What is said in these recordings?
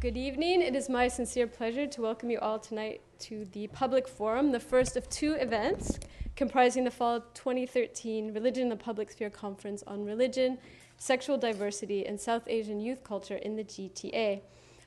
Good evening. It is my sincere pleasure to welcome you all tonight to the public forum, the first of two events comprising the fall 2013 Religion in the Public Sphere Conference on Religion, Sexual Diversity, and South Asian Youth Culture in the GTA.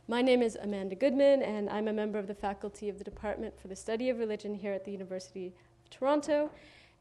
My name is Amanda Goodman, and I'm a member of the faculty of the Department for the Study of Religion here at the University of Toronto.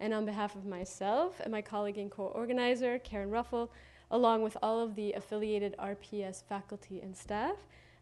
And on behalf of myself and my colleague and co organizer, Karen Ruffle, along with all of the affiliated RPS faculty and staff,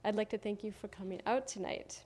I'd like to thank you for coming out tonight.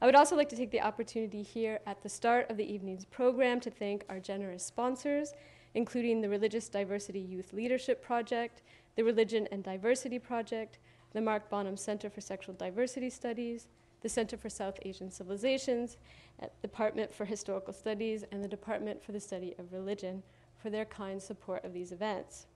I would also like to take the opportunity here at the start of the evening's program to thank our generous sponsors, including the Religious Diversity Youth Leadership Project, the Religion and Diversity Project, the Mark Bonham Center for Sexual Diversity Studies, the Center for South Asian Civilizations, the Department for Historical Studies, and the Department for the Study of Religion for their kind support of these events.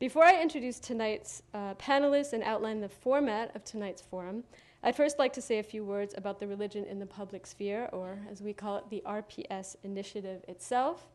Before I introduce tonight's uh, panelists and outline the format of tonight's forum, I'd first like to say a few words about the Religion in the Public Sphere, or as we call it, the RPS initiative itself.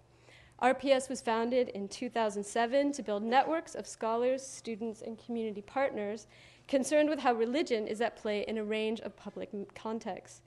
RPS was founded in 2007 to build networks of scholars, students, and community partners concerned with how religion is at play in a range of public contexts.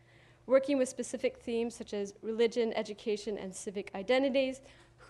Working with specific themes such as religion, education, and civic identities,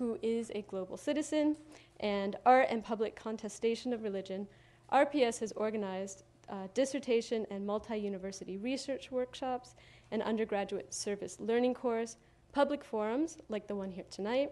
who is a global citizen, and art and public contestation of religion, RPS has organized uh, dissertation and multi university research workshops, an undergraduate service learning course, public forums like the one here tonight,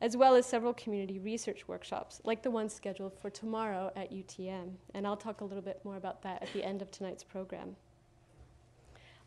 as well as several community research workshops like the one scheduled for tomorrow at UTM. And I'll talk a little bit more about that at the end of tonight's program.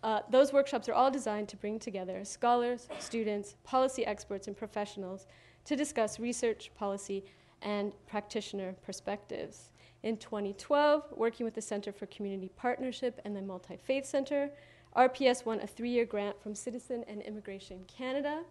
Uh, those workshops are all designed to bring together scholars, students, policy experts, and professionals to discuss research, policy, and practitioner perspectives. In 2012, working with the Center for Community Partnership and the Multi Faith Center, RPS won a three year grant from Citizen and Immigration Canada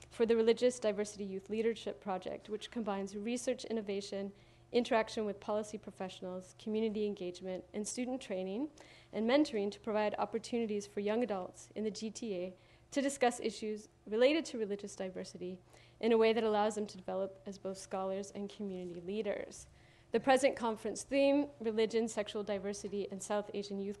for the Religious Diversity Youth Leadership Project, which combines research innovation, interaction with policy professionals, community engagement, and student training and mentoring to provide opportunities for young adults in the GTA to discuss issues related to religious diversity in a way that allows them to develop as both scholars and community leaders. The present conference theme, Religion, Sexual Diversity, and South Asian Youth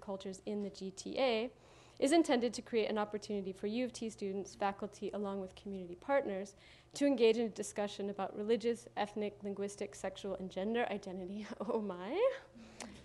Cultures in the GTA, is intended to create an opportunity for U of T students, faculty, along with community partners to engage in a discussion about religious, ethnic, linguistic, sexual, and gender identity. oh my.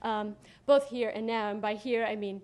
Um, both here and now. And by here, I mean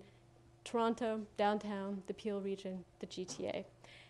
Toronto, downtown, the Peel region, the GTA.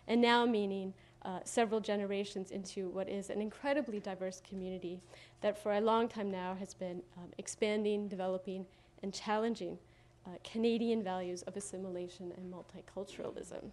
And now meaning uh, several generations into what is an incredibly diverse community that for a long time now has been um, expanding, developing, and challenging uh, Canadian values of assimilation and multiculturalism.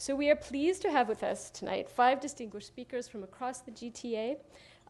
So, we are pleased to have with us tonight five distinguished speakers from across the GTA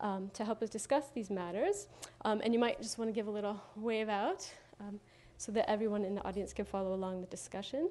um, to help us discuss these matters. Um, and you might just want to give a little wave out um, so that everyone in the audience can follow along the discussion.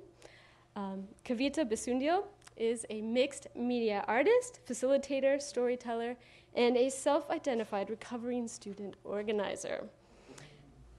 Um, Kavita Bisundio is a mixed media artist, facilitator, storyteller, and a self identified recovering student organizer.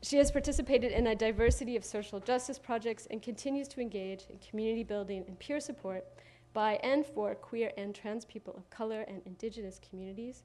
She has participated in a diversity of social justice projects and continues to engage in community building and peer support by and for queer and trans people of color and indigenous communities.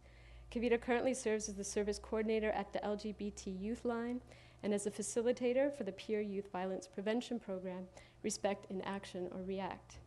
Kavita currently serves as the service coordinator at the LGBT Youth Line and as a facilitator for the Peer Youth Violence Prevention Program, Respect in Action or REACT.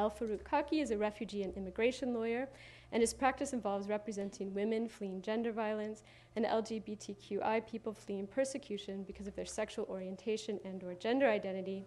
El Farouk Khaki is a refugee and immigration lawyer, and his practice involves representing women fleeing gender violence and LGBTQI people fleeing persecution because of their sexual orientation and or gender identity,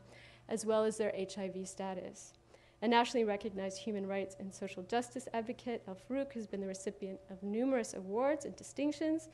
as well as their HIV status. A nationally recognized human rights and social justice advocate, El Farouk has been the recipient of numerous awards and distinctions,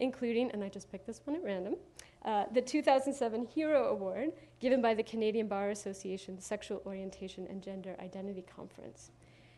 including, and I just picked this one at random, uh, the 2007 Hero Award given by the Canadian Bar Association Sexual Orientation and Gender Identity Conference.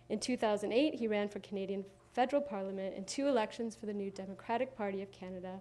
In 2008, he ran for Canadian federal parliament in two elections for the New Democratic Party of Canada.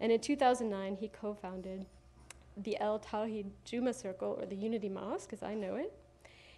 And in 2009, he co founded the El Tawhid Juma Circle, or the Unity Mosque, as I know it.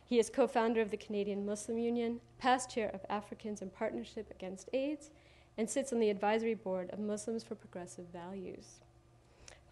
He is co founder of the Canadian Muslim Union, past chair of Africans in Partnership Against AIDS, and sits on the advisory board of Muslims for Progressive Values.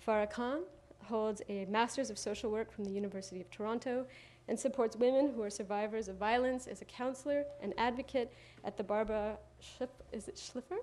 Farah Khan holds a Master's of Social Work from the University of Toronto and supports women who are survivors of violence as a counselor and advocate at the Barbara is it Schliffer?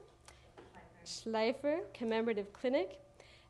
Schleifer Commemorative Clinic,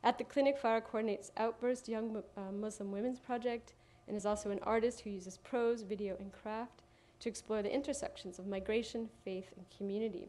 At the clinic, Farah coordinates Outburst Young uh, Muslim Women's Project and is also an artist who uses prose, video, and craft to explore the intersections of migration, faith, and community.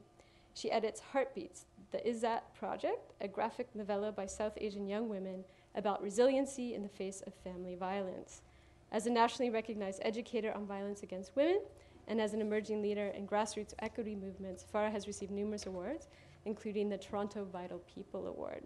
She edits Heartbeats, the Izzat Project, a graphic novella by South Asian young women about resiliency in the face of family violence. As a nationally recognized educator on violence against women, and as an emerging leader in grassroots equity movements, Farah has received numerous awards, including the Toronto Vital People Award.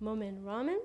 Momin Rahman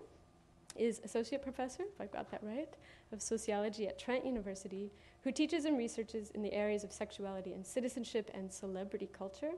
is Associate Professor, if I've got that right, of Sociology at Trent University, who teaches and researches in the areas of sexuality and citizenship and celebrity culture.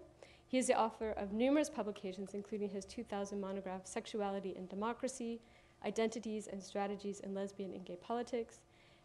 He is the author of numerous publications, including his 2000 monograph, Sexuality and Democracy Identities and Strategies in Lesbian and Gay Politics,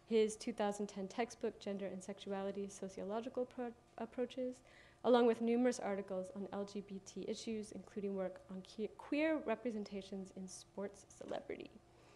his 2010 textbook, Gender and Sexuality Sociological Pro- Approaches, along with numerous articles on LGBT issues, including work on ke- queer representations in sports celebrity.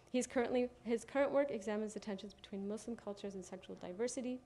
He's currently, his current work examines the tensions between Muslim cultures and sexual diversity,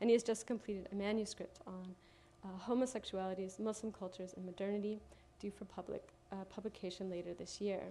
and he has just completed a manuscript on uh, homosexualities, Muslim cultures, and modernity, due for public uh, publication later this year.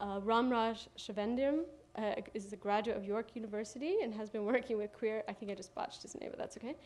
Uh, Ramraj Shivandiram uh, is a graduate of York University and has been working with queer, I think I just botched his name, but that's okay,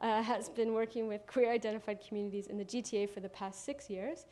uh, has been working with queer identified communities in the GTA for the past six years.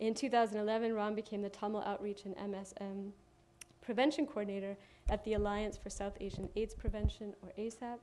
In 2011, Ram became the Tamil Outreach and MSM Prevention Coordinator at the Alliance for South Asian AIDS Prevention, or ASAP,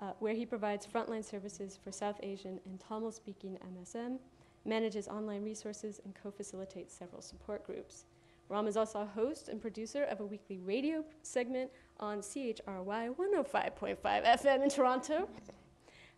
uh, where he provides frontline services for South Asian and Tamil speaking MSM, manages online resources, and co facilitates several support groups. Ram is also a host and producer of a weekly radio segment on CHRY 105.5 FM in Toronto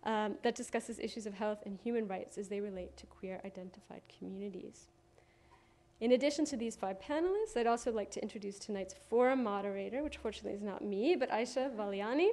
um, that discusses issues of health and human rights as they relate to queer identified communities. In addition to these five panelists, I'd also like to introduce tonight's forum moderator, which fortunately is not me, but Aisha Valiani,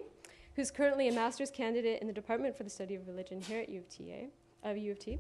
who's currently a master's candidate in the Department for the Study of Religion here at U of, TA, uh, U of T.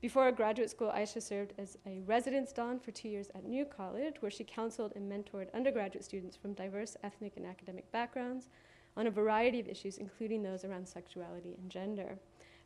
Before graduate school, Aisha served as a residence don for two years at New College, where she counseled and mentored undergraduate students from diverse ethnic and academic backgrounds on a variety of issues, including those around sexuality and gender.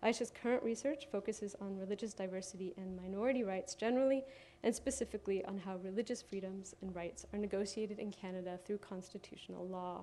Aisha's current research focuses on religious diversity and minority rights generally, and specifically on how religious freedoms and rights are negotiated in Canada through constitutional law.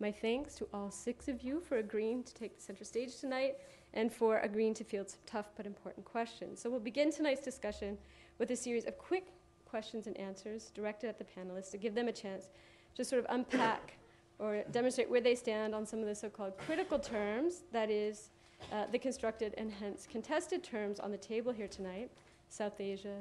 My thanks to all six of you for agreeing to take the center stage tonight and for agreeing to field some tough but important questions. So we'll begin tonight's discussion with a series of quick questions and answers directed at the panelists to give them a chance to sort of unpack or demonstrate where they stand on some of the so-called critical terms, that is, uh, the constructed and hence contested terms on the table here tonight, South Asia,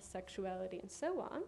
sexuality, and so on.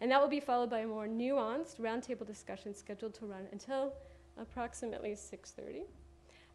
And that will be followed by a more nuanced roundtable discussion scheduled to run until approximately 6.30.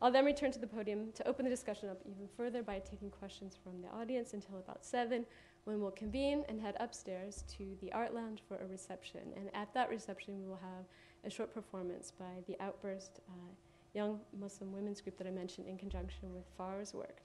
I'll then return to the podium to open the discussion up even further by taking questions from the audience until about 7, when we'll convene and head upstairs to the art lounge for a reception. And at that reception, we will have a short performance by the Outburst uh, young Muslim women's group that I mentioned in conjunction with Farah's work.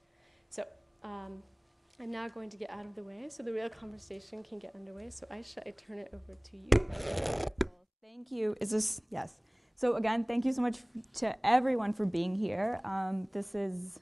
So um, I'm now going to get out of the way so the real conversation can get underway. So Aisha, I turn it over to you. Thank you. Is this, yes. So again, thank you so much to everyone for being here. Um, this is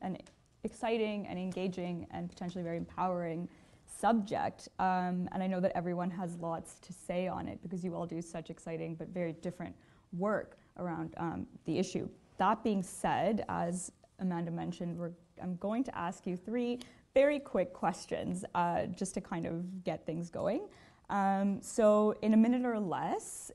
an exciting and engaging and potentially very empowering subject. Um, and I know that everyone has lots to say on it because you all do such exciting but very different work around um, the issue. That being said, as Amanda mentioned, I'm going to ask you three very quick questions uh, just to kind of get things going. Um, so in a minute or less,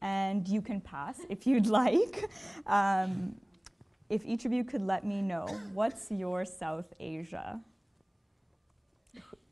and you can pass if you'd like. Um, if each of you could let me know, what's your South Asia?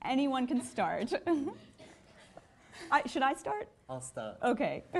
Anyone can start. I, should I start? I'll start. Okay.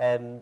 um,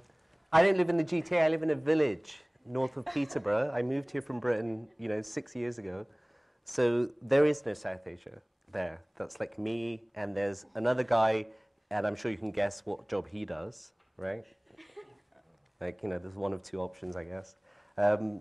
I don't live in the GTA. I live in a village north of Peterborough. I moved here from Britain, you know, six years ago. So there is no South Asia there. That's like me, and there's another guy and I'm sure you can guess what job he does, right? like, you know, there's one of two options, I guess. Um,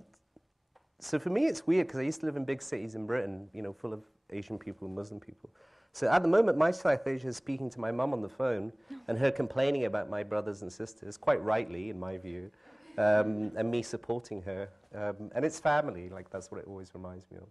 so for me, it's weird because I used to live in big cities in Britain, you know, full of Asian people and Muslim people. So at the moment, my South Asia is speaking to my mum on the phone and her complaining about my brothers and sisters, quite rightly, in my view, um, and me supporting her. Um, and it's family, like that's what it always reminds me of.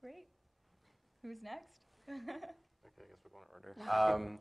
Great. Who's next? okay, I guess we're going in order. Um,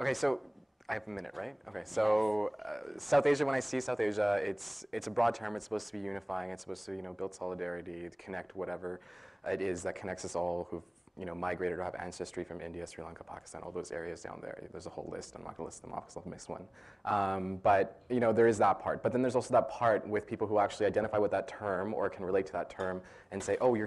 Okay, so I have a minute, right? Okay, so uh, South Asia, when I see South Asia, it's, it's a broad term. It's supposed to be unifying. It's supposed to, you know, build solidarity, connect whatever it is that connects us all who've, you know, migrated or have ancestry from India, Sri Lanka, Pakistan, all those areas down there. There's a whole list. I'm not going to list them off because I'll miss one. Um, but, you know, there is that part. But then there's also that part with people who actually identify with that term or can relate to that term and say, oh, you're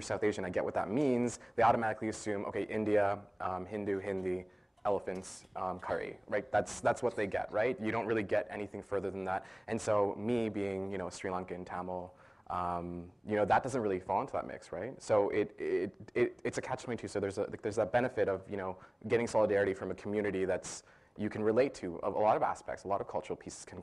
South Asian, I get what that means. They automatically assume, okay, India, um, Hindu, Hindi, elephants, um, curry, right? That's, that's what they get, right? You don't really get anything further than that. And so me being, you know, Sri Lankan, Tamil, um, you know, that doesn't really fall into that mix, right? So it, it, it, it's a catch-22. So there's, a, there's that benefit of, you know, getting solidarity from a community that's, you can relate to a, a lot of aspects, a lot of cultural pieces can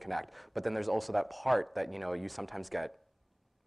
connect. But then there's also that part that, you know, you sometimes get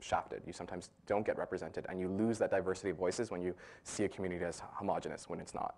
shafted. You sometimes don't get represented, and you lose that diversity of voices when you see a community as homogenous when it's not.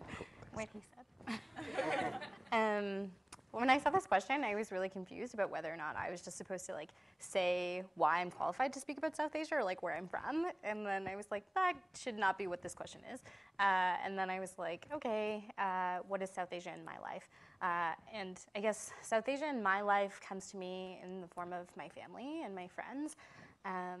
What he said. um, when I saw this question, I was really confused about whether or not I was just supposed to like say why I'm qualified to speak about South Asia or like where I'm from. And then I was like, that should not be what this question is. Uh, and then I was like, okay, uh, what is South Asia in my life? Uh, and I guess South Asia in my life comes to me in the form of my family and my friends. Um,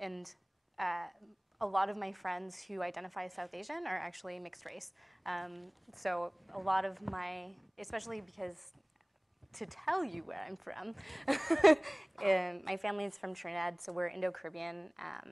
and uh, a lot of my friends who identify as South Asian are actually mixed race. Um, so a lot of my, especially because to tell you where I'm from, um, my family is from Trinidad, so we're Indo-Caribbean, um,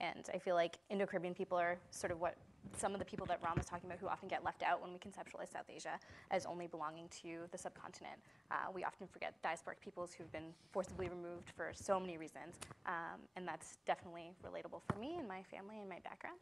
and I feel like Indo-Caribbean people are sort of what some of the people that Ron was talking about who often get left out when we conceptualize South Asia as only belonging to the subcontinent. Uh, we often forget diasporic peoples who've been forcibly removed for so many reasons, um, and that's definitely relatable for me and my family and my background.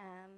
Um,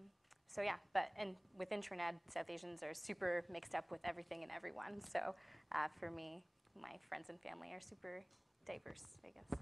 so yeah, but and within Trinidad, South Asians are super mixed up with everything and everyone. So uh, for me, my friends and family are super diverse, I guess.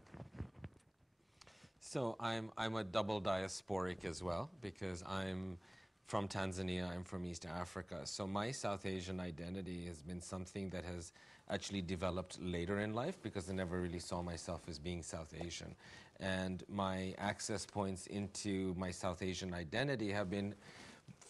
So I'm, I'm a double diasporic as well because I'm from Tanzania, I'm from East Africa. So my South Asian identity has been something that has actually developed later in life because I never really saw myself as being South Asian. And my access points into my South Asian identity have been,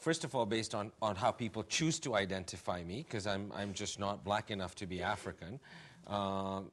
first of all, based on, on how people choose to identify me because I'm, I'm just not black enough to be African. Um,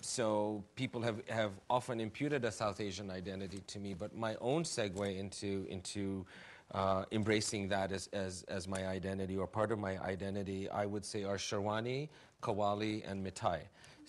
so people have, have often imputed a South Asian identity to me, but my own segue into, into uh, embracing that as, as, as my identity or part of my identity, I would say are Sherwani, Qawwali, and Mithai.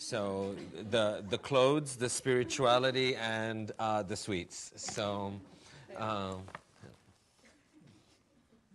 So the, the clothes, the spirituality, and uh, the sweets. So. Um,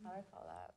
I follow up?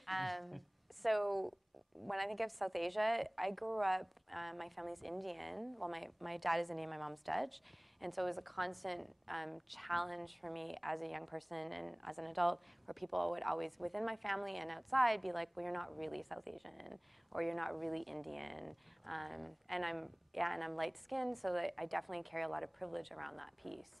Um, so when I think of South Asia, I grew up, uh, my family's Indian. Well, my, my dad is Indian, my mom's Dutch. And so it was a constant um, challenge for me as a young person and as an adult, where people would always, within my family and outside, be like, well, you're not really South Asian, or you're not really Indian. Um, and I'm, yeah, and I'm light skinned, so that I definitely carry a lot of privilege around that piece.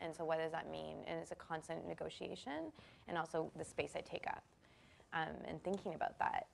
And so what does that mean? And it's a constant negotiation, and also the space I take up. Um, and thinking about that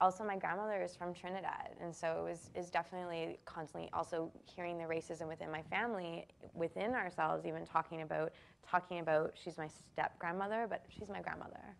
also my grandmother is from Trinidad, and so it was is definitely constantly also hearing the racism within my family, within ourselves, even talking about talking about she's my step grandmother, but she's my grandmother,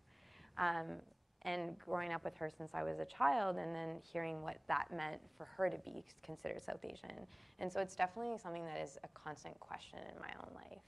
um, and growing up with her since I was a child, and then hearing what that meant for her to be considered South Asian, and so it's definitely something that is a constant question in my own life.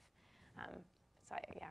Um, so I, yeah.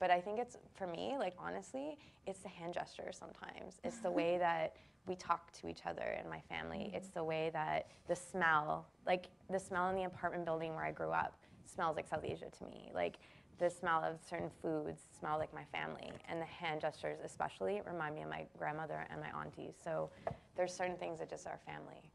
But I think it's, for me, like honestly, it's the hand gesture sometimes. It's the way that we talk to each other in my family. Mm-hmm. It's the way that the smell, like the smell in the apartment building where I grew up, smells like South Asia to me. Like the smell of certain foods smell like my family. And the hand gestures, especially, remind me of my grandmother and my aunties. So there's certain things that just are family.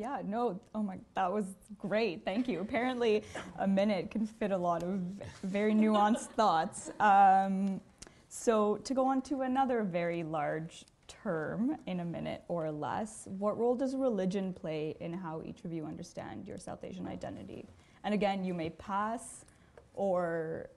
Yeah, no, oh my, that was great. Thank you. Apparently, a minute can fit a lot of very nuanced thoughts. Um, so, to go on to another very large term in a minute or less, what role does religion play in how each of you understand your South Asian identity? And again, you may pass or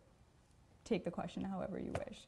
take the question however you wish.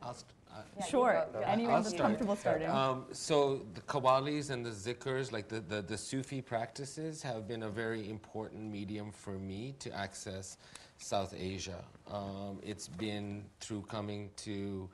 I'll st- Yeah, sure, go. anyone that's start. comfortable starting. Um, so the Qawwalis and the zikrs, like the, the, the Sufi practices, have been a very important medium for me to access South Asia. Um, it's been through coming to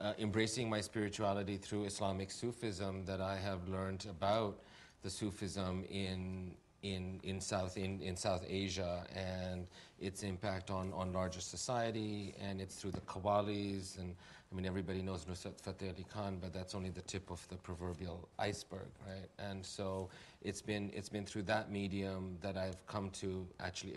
uh, embracing my spirituality through Islamic Sufism that I have learned about the Sufism in in, in South in, in South Asia and its impact on, on larger society and it's through the Qawwalis and I mean everybody knows Nusrat Fateh Ali Khan but that's only the tip of the proverbial iceberg right and so it's been it's been through that medium that I've come to actually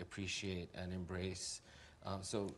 appreciate and embrace uh, so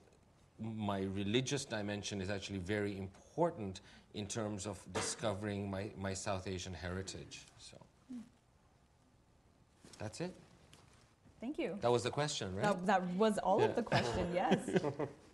my religious dimension is actually very important in terms of discovering my, my South Asian heritage so that's it. Thank you. That was the question, right? That, that was all Yeah. of the question, yes.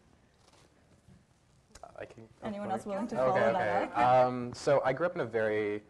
I can, Anyone else willing to Okay, follow okay. that up? Um, so I grew up in a very,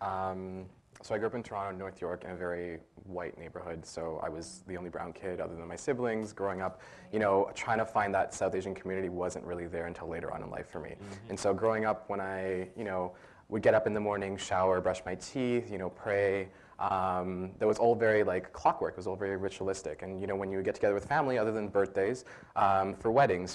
um, so I grew up in Toronto, North York, in a very white neighborhood. So I was the only brown kid other than my siblings growing up. You know, trying to find that South Asian community wasn't really there until later on in life for me. And so growing up, when I, you know, would get up in the morning, shower, brush my teeth, you know, pray. Um, that was all very like clockwork. It was all very ritualistic. And you know, when you would get together with family, other than birthdays, um, for weddings,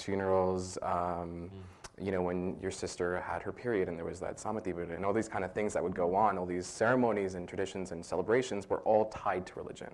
funerals, um, you know, when your sister had her period and there was that samati and all these kind of things that would go on, all these ceremonies and traditions and celebrations were all tied to religion.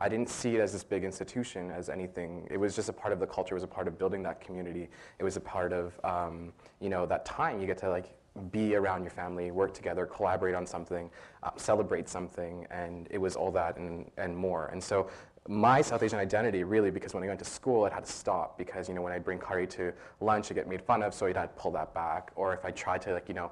I didn't see it as this big institution as anything. It was just a part of the culture. It was a part of building that community. It was a part of, um, you know, that time you get to like be around your family, work together, collaborate on something, uh, celebrate something, and it was all that and, and more. And so my South Asian identity really, because when I went to school, it had to stop because, you know, when I'd bring curry to lunch, I'd get made fun of, so I'd had to pull that back. Or if I tried to, like, you know,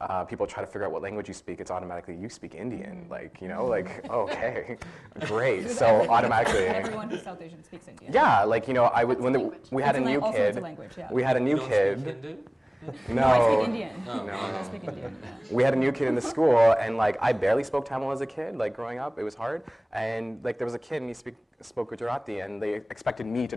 uh, people try to figure out what language you speak, it's automatically, you speak Indian. Like, you know, like, okay, great. Because So everyone- automatically. Everyone who's South Asian speaks Indian. Yeah, like, you know, I would, when the, we had It's a a new lang- also it's kid, a language, yeah. we had a new don't kid. Speak Hindu? No, I speak Indian. Oh. No. I speak Indian. we had a new kid in the school, and like I barely spoke Tamil as a kid, like growing up, it was hard. And like there was a kid, and he speak, spoke Gujarati, and they expected me to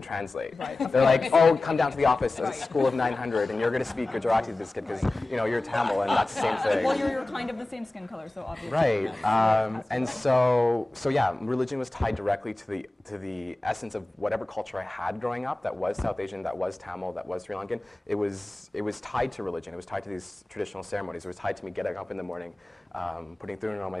translate. Right, They're like, "Oh, come down to the office, a school of 900, and you're going to speak Gujarati to this kid because you know you're Tamil, and that's the same thing." Well, you're, you're kind of the same skin color, so obviously. Right. Um, and so, so yeah, religion was tied directly to the to the essence of whatever culture I had growing up. That was South Asian, that was Tamil, that was Sri Lankan. It was it was tied to religion. It was tied to these traditional ceremonies. It was tied to me getting up in the morning, um, putting thurun on my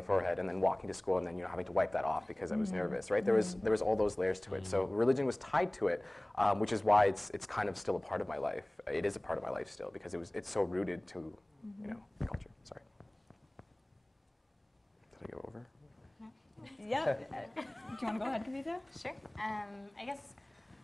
forehead, and then walking to school, and then you know having to wipe that off because I was nervous. Right. There was there was all those layers to it. So religion was tied to it, um, which is why it's it's kind of still a part of my life. It is a part of my life still because it was it's so rooted to you know culture. Sorry. Did I go over? Yeah. Do you want to go ahead, Kavita? Sure. Um, I guess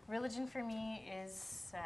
religion for me is uh,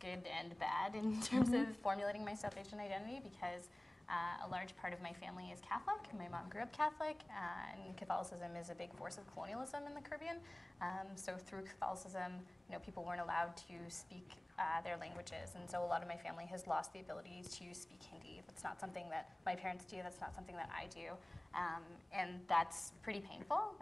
good and bad in terms of formulating my South Asian identity because uh, a large part of my family is Catholic. My mom grew up Catholic, uh, and Catholicism is a big force of colonialism in the Caribbean. Um, so through Catholicism, you know, people weren't allowed to speak uh, their languages, and so a lot of my family has lost the ability to speak Hindi. That's not something that my parents do. That's not something that I do, um, and that's pretty painful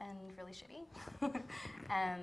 and really shitty. um,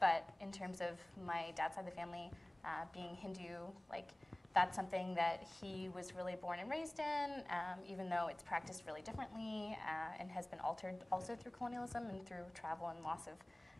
but in terms of my dad's side of the family uh, being Hindu, like that's something that he was really born and raised in, um, even though it's practiced really differently uh, and has been altered also through colonialism and through travel and loss of,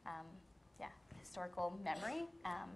um, yeah, historical memory. Um,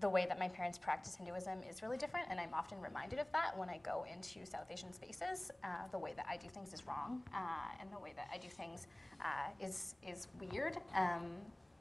the way that my parents practice Hinduism is really different, and I'm often reminded of that when I go into South Asian spaces. Uh, the way that I do things is wrong, uh, and the way that I do things uh, is is weird, um,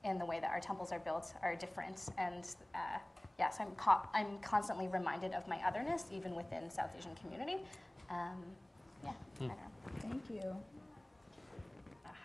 and the way that our temples are built are different. And uh, yes, I'm co- I'm constantly reminded of my otherness, even within South Asian community. Um, yeah, I don't know. Thank you.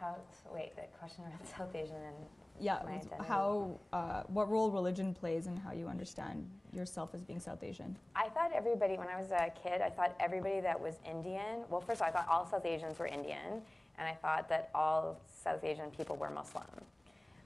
How, wait, the question around South Asian and Yeah, My identity. how, uh, what role religion plays in how you understand yourself as being South Asian? I thought everybody, when I was a kid, I thought everybody that was Indian, well, first of all, I thought all South Asians were Indian, and I thought that all South Asian people were Muslim.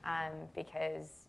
Um, because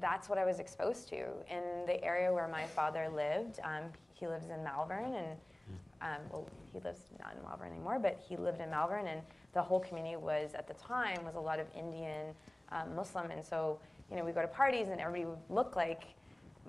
that's what I was exposed to. In the area where my father lived, um, he lives in Malvern, and um, well, he lives not in Malvern anymore, but he lived in Malvern, and the whole community was, at the time, was a lot of Indian um, Muslim, and so, you know, we go to parties, and everybody would look like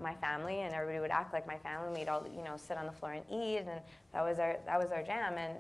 my family, and everybody would act like my family. We'd all, you know, sit on the floor and eat, and that was our that was our jam. And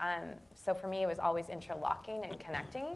um, so for me, it was always interlocking and connecting.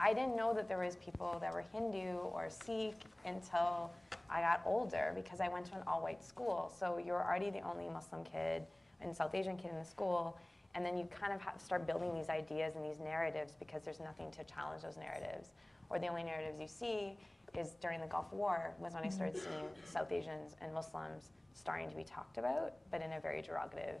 I didn't know that there was people that were Hindu or Sikh until I got older because I went to an all-white school. So you're already the only Muslim kid and South Asian kid in the school, and then you kind of have start building these ideas and these narratives because there's nothing to challenge those narratives. Or the only narratives you see is during the Gulf War was when I started seeing South Asians and Muslims starting to be talked about, but in a very derogative,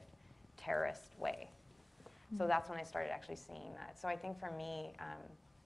terrorist way. So that's when I started actually seeing that. So I think for me, um,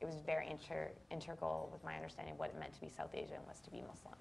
it was very inter- integral with my understanding of what it meant to be South Asian was to be Muslim.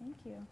Thank you.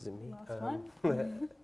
Is it me? Last Um, one.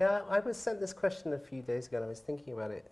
Yeah, I was sent this question a few days ago and I was thinking about it.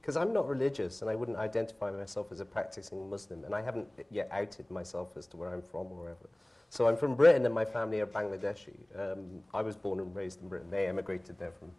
Because I'm not religious and I wouldn't identify myself as a practicing Muslim and I haven't yet outed myself as to where I'm from or wherever. So I'm from Britain and my family are Bangladeshi. Um, I was born and raised in Britain. They emigrated there from,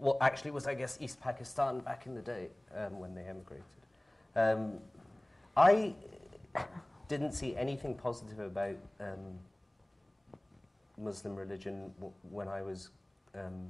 well, actually was, I guess, East Pakistan back in the day um, when they emigrated. Um, I didn't see anything positive about um, Muslim religion w- when I was, um,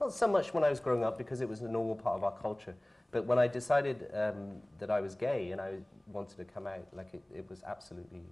not so much when I was growing up because it was a normal part of our culture, but when I decided um, that I was gay and I wanted to come out, like it, it was absolutely,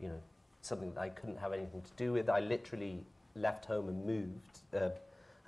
you know, something that I couldn't have anything to do with. I literally left home and moved. Uh,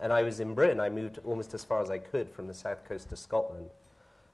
and I was in Britain. I moved almost as far as I could from the south coast to Scotland.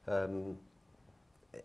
Um,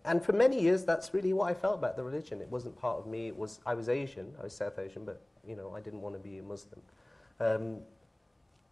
and for many years, that's really what I felt about the religion. It wasn't part of me. It was I was Asian. I was South Asian, but you know, I didn't want to be a Muslim. Um,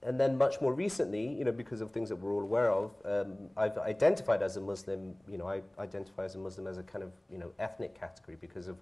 and then much more recently, you know, because of things that we're all aware of, um, I've identified as a Muslim. You know, I identify as a Muslim as a kind of you know ethnic category because of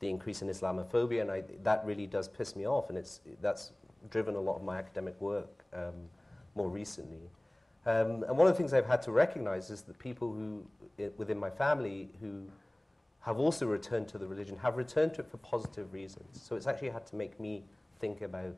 the increase in Islamophobia, and I, that really does piss me off, and it's that's driven a lot of my academic work um, more recently. Um, and one of the things I've had to recognize is that people who, i- within my family, who have also returned to the religion, have returned to it for positive reasons. So it's actually had to make me think about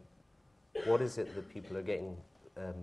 what is it that people are getting um,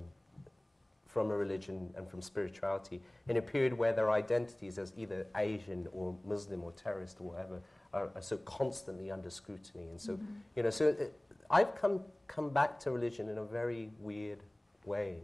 from a religion and from spirituality in a period where their identities as either Asian or Muslim or terrorist or whatever are, are so constantly under scrutiny. And so, you know, so it, I've come, come back to religion in a very weird way.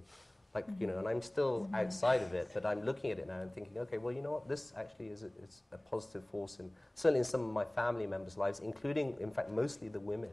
Like, you know, and I'm still outside of it, but I'm looking at it now and thinking, okay, well, you know what, this actually is a, it's a positive force, in, certainly in some of my family members' lives, including, in fact, mostly the women,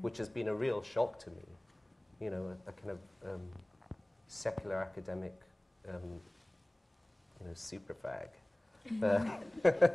which has been a real shock to me. You know, a, a kind of um, secular academic, um, you know, super fag. Uh,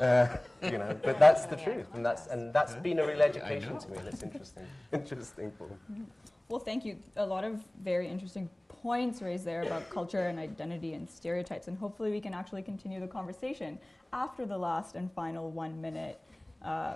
uh, you know, but that's the truth, and that's and that's been a real education to me, and it's interesting, interesting for me. Well, thank you. A lot of very interesting points raised there about culture and identity and stereotypes, and hopefully we can actually continue the conversation after the last and final one minute uh,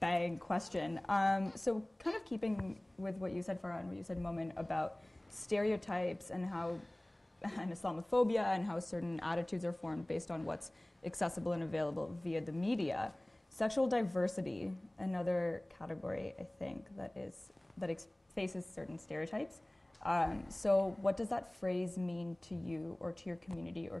bang question. Um, so, kind of keeping with what you said, Farah, and what you said, Momin, about stereotypes and how and Islamophobia and how certain attitudes are formed based on what's accessible and available via the media. Sexual diversity, another category I think that is that faces certain stereotypes. Um, so, what does that phrase mean to you, or to your community, or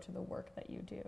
to the work that you do?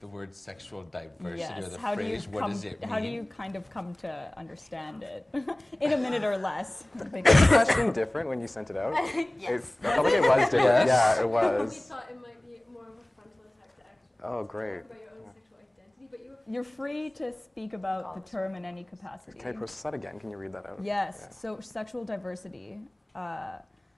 The word sexual diversity or yes. the How do you phrase, what come? does it how do you kind of come to understand it in a minute or less? Was the question different when you sent it out? yes. I felt like it was different. Yes. Yeah, it We was. thought it might be more of a frontal attack to actually Oh, talk great. about your own sexual identity, but you were You're free to speak about the term in any capacity. Can I process that again? Can you read that out? Yes. Yeah. So sexual diversity. Uh,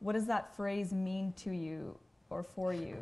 what does that phrase mean to you or for you?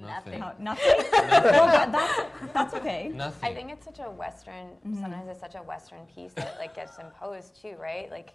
Nothing. How, nothing. well, that, that's, that's okay. Nothing. I think it's such a Western. Mm-hmm. Sometimes it's such a Western piece that like gets imposed too, right? Like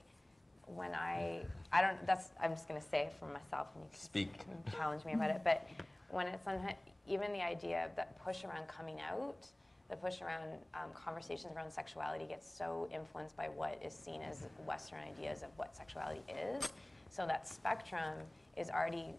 when I, I don't. That's I'm just gonna say it for myself, and you can Speak. can challenge me about it. But when it's sometimes even the idea of that push around coming out, the push around um, conversations around sexuality gets so influenced by what is seen as Western ideas of what sexuality is. So that spectrum is already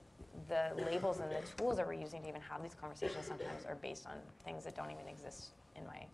the labels and the tools that we're using to even have these conversations sometimes are based on things that don't even exist in my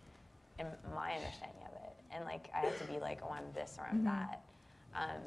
in my understanding of it. And like I have to be like, oh, I'm this or I'm that. Um,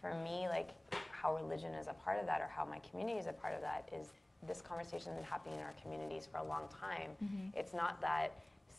for me, like how religion is a part of that or how my community is a part of that is this conversation has been happening in our communities for a long time. It's not that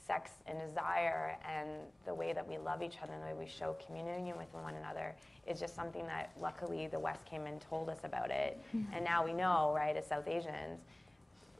sex and desire and the way that we love each other and the way we show communion with one another is just something that luckily the West came and told us about it. And now we know, right, as South Asians,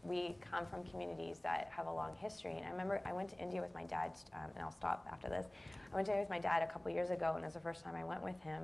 we come from communities that have a long history. And I remember I went to India with my dad, um, and I'll stop after this. I went to India with my dad a couple years ago, and it was the first time I went with him.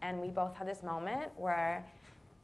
And we both had this moment where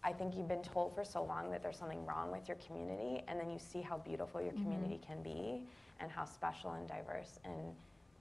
I think you've been told for so long that there's something wrong with your community, and then you see how beautiful your community can be, and how special and diverse, and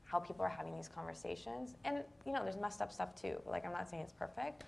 how people are having these conversations. And you know, there's messed up stuff too. Like I'm not saying it's perfect,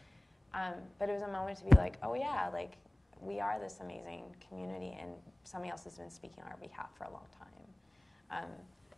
um, but it was a moment to be like, oh yeah, like we are this amazing community, and somebody else has been speaking on our behalf for a long time. Um,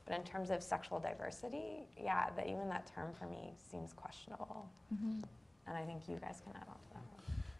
but in terms of sexual diversity, yeah, that even that term for me seems questionable. And I think you guys can add on to that.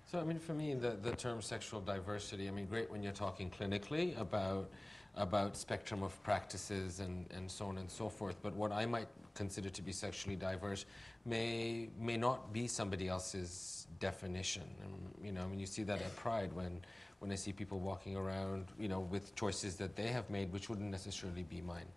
So, I mean, for me, the, the term sexual diversity, I mean, great when you're talking clinically about, about spectrum of practices and, and so on and so forth. But what I might consider to be sexually diverse may, may not be somebody else's definition. And, you know, I mean, you see that at Pride when, when I see people walking around, you know, with choices that they have made, which wouldn't necessarily be mine.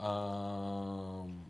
Um,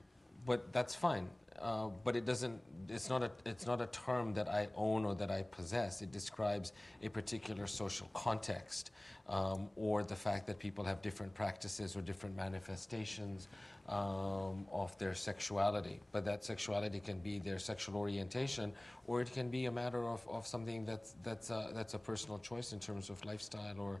but that's fine. Uh, but it doesn't. It's not a. It's not a term that I own or that I possess. It describes a particular social context, um, or the fact that people have different practices or different manifestations um, of their sexuality. But that sexuality can be their sexual orientation, or it can be a matter of, of something that's that's a, that's a personal choice in terms of lifestyle or,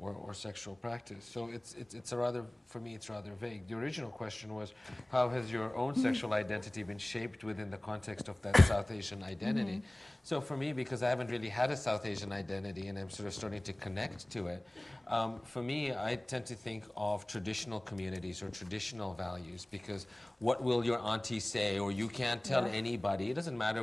or, or sexual practice. So it's, it's it's a rather for me it's rather vague. The original question was, how has your own sexual identity been shaped within the context of that South Asian identity? So for me, because I haven't really had a South Asian identity and I'm sort of starting to connect to it, um, for me, I tend to think of traditional communities or traditional values because what will your auntie say or you can't tell Yeah. anybody. It doesn't matter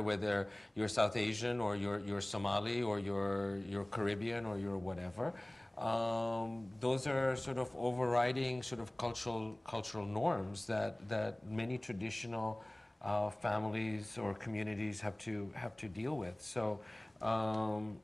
whether you're South Asian or you're, you're Somali or you're, you're Caribbean or you're whatever. Um, those are sort of overriding sort of cultural cultural norms that, that many traditional uh, families or communities have to have to deal with. So um,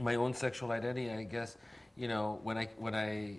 my own sexual identity, I guess, you know, when I when I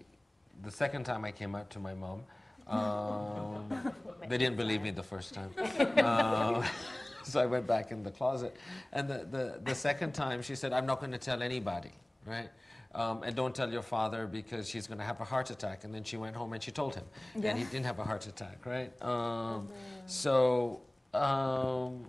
the second time I came out to my mom, um, they didn't believe me the first time. Uh, so I went back in the closet. And the, the, the second time, she said, I'm not going to tell anybody, right? Um, and don't tell your father because she's going to have a heart attack. And then she went home and she told him. Yeah. And he didn't have a heart attack, right? Um, So um,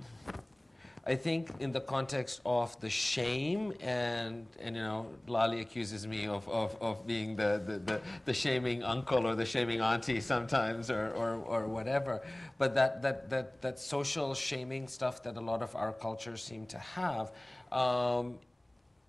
I think in the context of the shame, and, and you know, Lali accuses me of, of, of being the, the, the, the shaming uncle or the shaming auntie sometimes or, or, or whatever. But that, that, that, that social shaming stuff that a lot of our cultures seem to have um,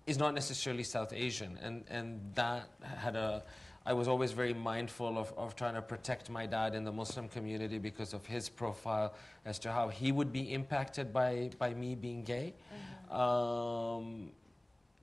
is not necessarily South Asian. And, and that had a, I was always very mindful of, of trying to protect my dad in the Muslim community because of his profile as to how he would be impacted by, by me being gay. Um,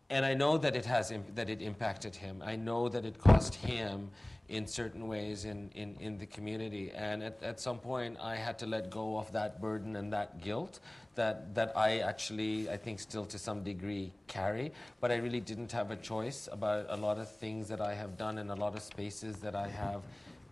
and I know that it has imp- that it impacted him. I know that it cost him in certain ways in, in, in the community. And at, at some point, I had to let go of that burden and that guilt that, that I actually, I think, still to some degree carry. But I really didn't have a choice about a lot of things that I have done and a lot of spaces that I have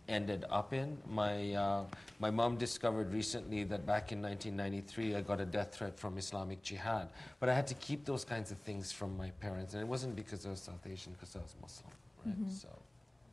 ended up in. My, uh, my mom discovered recently that back in 1993 I got a death threat from Islamic Jihad. But I had to keep those kinds of things from my parents. And it wasn't because I was South Asian, because I was Muslim. Right? So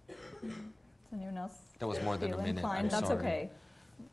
Does anyone else that was more than a minute. inclined? I'm That's sorry. okay.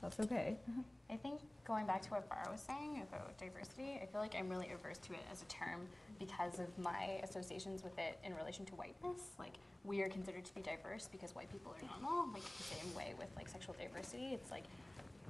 That's okay. I think going back to what Farah was saying about diversity, I feel like I'm really averse to it as a term because of my associations with it in relation to whiteness. Like we are considered to be diverse because white people are normal. Like the same way with like sexual diversity, it's like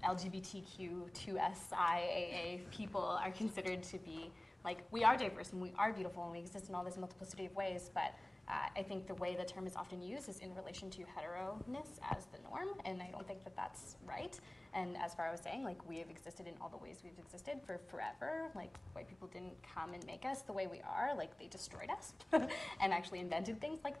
LGBTQ2SIAA people are considered to be like we are diverse and we are beautiful and we exist in all this multiplicity of ways, but uh, I think the way the term is often used is in relation to hetero-ness as the norm, and I don't think that that's right. And as far as I was saying, like we have existed in all the ways we've existed for forever. Like white people didn't come and make us the way we are. Like they destroyed us and actually invented things like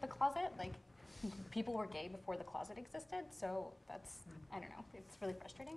the closet. Like people were gay before the closet existed. So that's I don't know. It's really frustrating.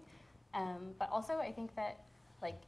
Um, but also, I think that like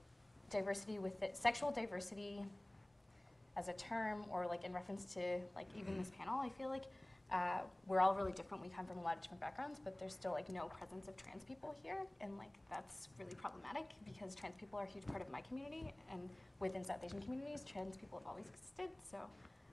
diversity with it, sexual diversity as a term or like in reference to like even this panel, I feel like uh, we're all really different. We come from a lot of different backgrounds, but there's still like no presence of trans people here, and like that's really problematic because trans people are a huge part of my community, and within South Asian communities, trans people have always existed. So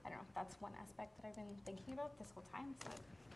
I don't know. That's one aspect that I've been thinking about this whole time. So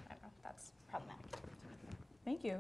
I don't know. That's problematic. Thank you.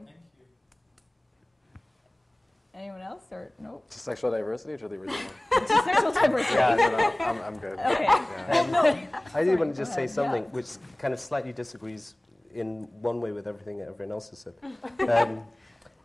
Anyone else or nope? To sexual diversity or to the original? Sexual diversity. yeah, no, no, I'm, I'm good. Okay. Yeah. I did want to just say something yeah. which kind of slightly disagrees in one way with everything that everyone else has said. um,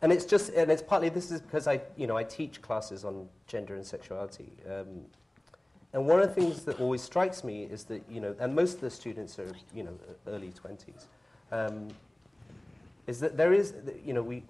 and it's just, and it's partly this is because I, you know, I teach classes on gender and sexuality. Um, and one of the things that always strikes me is that, you know, and most of the students are, you know, early 20s, um, is that there is, you know, we,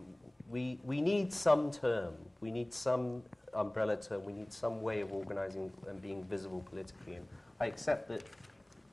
we, we need some term, we need some umbrella term, we need some way of organizing and being visible politically. And I accept that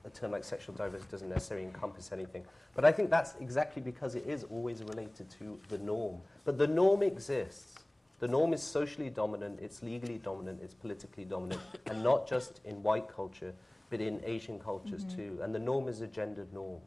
a term like sexual diversity doesn't necessarily encompass anything. But I think that's exactly because it is always related to the norm. But the norm exists. The norm is socially dominant, it's legally dominant, it's politically dominant, and not just in white culture, but in Asian cultures mm-hmm. too. And the norm is a gendered norm.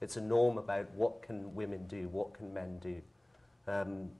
It's a norm about what can women do, what can men do. Um,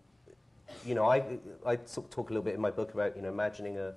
you know, I, I talk a little bit in my book about, you know, imagining a,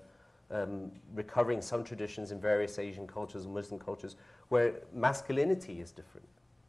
um, recovering some traditions in various Asian cultures and Muslim cultures where masculinity is different.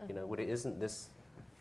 You know, where it isn't this,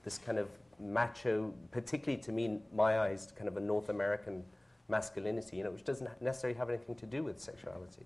this kind of macho, particularly to me, my eyes, kind of a North American masculinity, you know, which doesn't necessarily have anything to do with sexuality.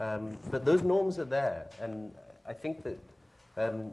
Um, but those norms are there, and I think that um,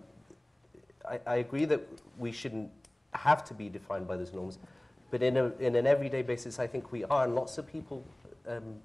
I, I agree that we shouldn't have to be defined by those norms, but in, a, in an everyday basis, I think we are, and lots of people um,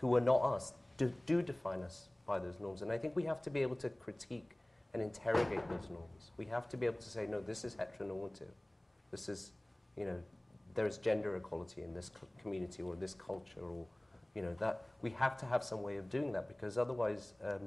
who are not us do, do define us by those norms, and I think we have to be able to critique and interrogate those norms. We have to be able to say, no, this is heteronormative. This is, you know, there's gender equality in this co- community or this culture, or, you know, that we have to have some way of doing that because otherwise, um,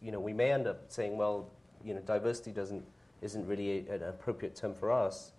you know, we may end up saying, well, you know, diversity doesn't isn't really a, an appropriate term for us,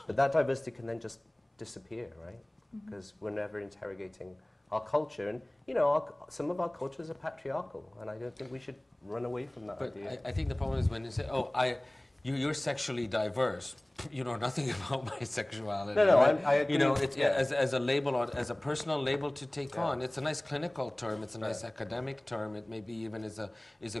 but that diversity can then just disappear, right? Mm-hmm. Because we're never interrogating our culture, and you know, our, some of our cultures are patriarchal, and I don't think we should run away from that But idea. I, I think the problem is when you say, "Oh, I, you, you're sexually diverse," you know nothing about my sexuality. No, no, right? I- I You know, it's yeah. as, as a label or as a personal label to take Yeah. on. It's a nice clinical term. It's a nice academic term. It maybe even is a is a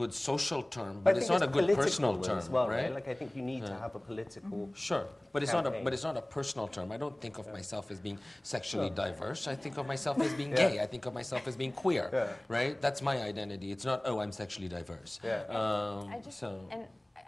good social term, I but it's not a good political personal term, as well, right? Like I think you need to have a political. Sure, but it's not a but it's not a personal term. I don't think of myself as being sexually diverse. I think of myself as being Yeah. gay. I think of myself as being queer. Yeah. Right? That's my identity. It's not oh I'm sexually diverse. Yeah. Um, I just so and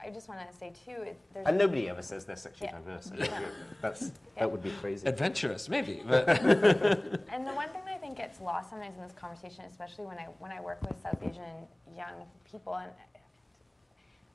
I- I just want to say too. It, there's And nobody ever says they're sexually Yeah. diverse. Yeah. That's, Yeah. That would be crazy. adventurous maybe, but And the one thing that I think gets lost sometimes in this conversation, especially when I when I work with South Asian young people, and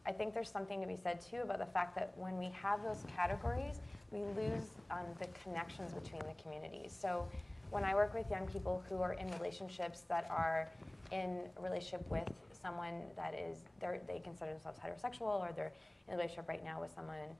I think there's something to be said too about the fact that when we have those categories, we lose um, the connections between the communities. So when I work with young people who are in relationships that are in relationship with someone that is they're, consider themselves heterosexual or they're in a relationship right now with someone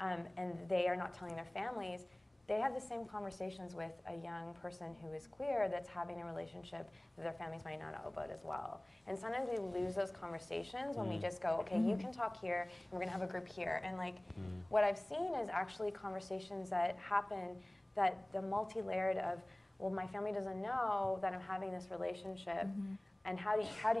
um, and they are not telling their families, they have the same conversations with a young person who is queer that's having a relationship that their families might not know about as well. And sometimes we lose those conversations when we mm. just go, okay, you mm-hmm. can talk here, and we're gonna have a group here. And like, mm. what I've seen is actually conversations that happen that the multi-layered of, well, my family doesn't know that I'm having this relationship. Mm-hmm. And how do you, how do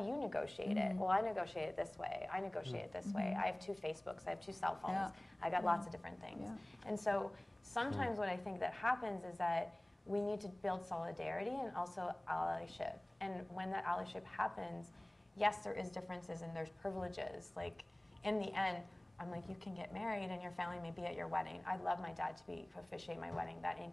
you negotiate it? Mm-hmm. Well, I negotiate it this way. I negotiate it this way. Mm-hmm. I have two Facebooks. I have two cell phones. Yeah. I got lots of different things. Yeah. And so sometimes mm. what I think that happens is that we need to build solidarity and also allyship. And when that allyship happens, yes, there is differences and there's privileges. Like in the end, I'm like, you can get married and your family may be at your wedding. I'd love my dad to be officiate my wedding. That ain't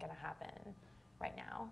gonna happen right now.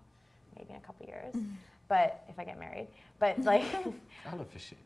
Maybe in a couple years. Mm-hmm. But if I get married. But like I'll officiate.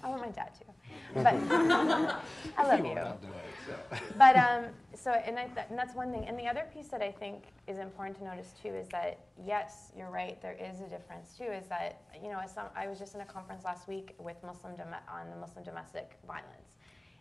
I want my dad to. But I love You you. won't have to, so. But um, so, and, I, th- and that's one thing. And the other piece that I think is important to notice too is that yes, you're right. There is a difference too. Is that you know, some, I was just in a conference last week with Muslim on the Muslim domestic violence,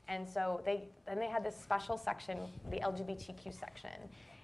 and so they then they had this special section, the LGBTQ section.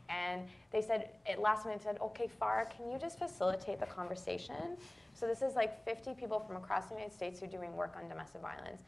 And they said, at last minute, said, okay, Farah, can you just facilitate the conversation? So this is like 50 people from across the United States who are doing work on domestic violence.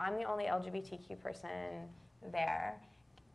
I'm the only LGBTQ person there,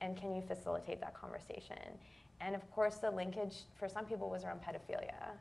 and can you facilitate that conversation? And of course, the linkage for some people was around pedophilia.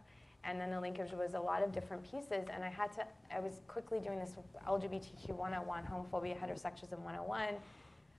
And then the linkage was a lot of different pieces, and I had to, I was quickly doing this LGBTQ 101, homophobia, heterosexism 101,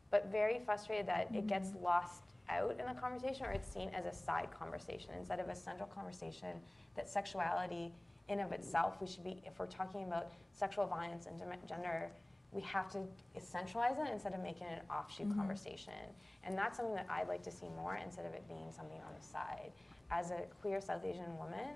but very frustrated that it gets lost out in the conversation or it's seen as a side conversation instead of a central conversation that sexuality in of itself we should be if we're talking about sexual violence and gender we have to centralize it instead of making it an offshoot mm-hmm. conversation. And that's something that i'd like to see more instead of it being something on the side. As a queer south asian woman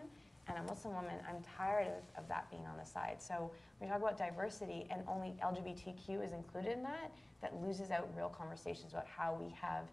and a muslim woman i'm tired of, of that being on the side. So when we talk about diversity and only lgbtq is included in that that loses out real conversations about how we have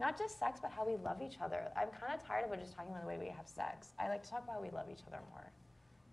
not just sex, but how we love each other. I'm kind of tired of just talking about the way we have sex. I like to talk about how we love each other more.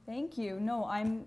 Thank you. No, I'm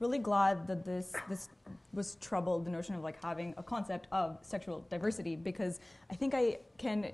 really glad that this this was troubled the notion of like having a concept of sexual diversity because I think I can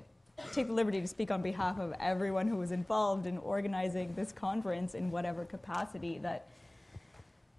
take the liberty to speak on behalf of everyone who was involved in organizing this conference in whatever capacity that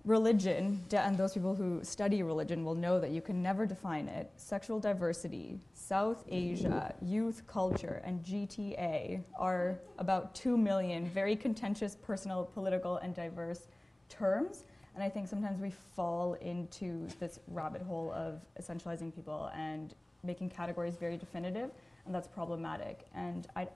religion and those people who study religion will know that you can never define it. Sexual diversity south asia youth culture and gta are about 2 million very contentious personal political and diverse terms. And i think sometimes we fall into this rabbit hole of essentializing people and making categories very definitive and that's problematic. And i'd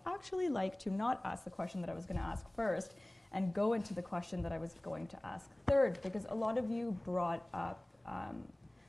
actually like to not ask the question that i was going to ask first and go into the question that I was going to ask third, because a lot of you brought up um,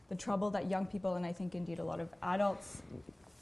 the trouble that young people, and I think indeed a lot of adults,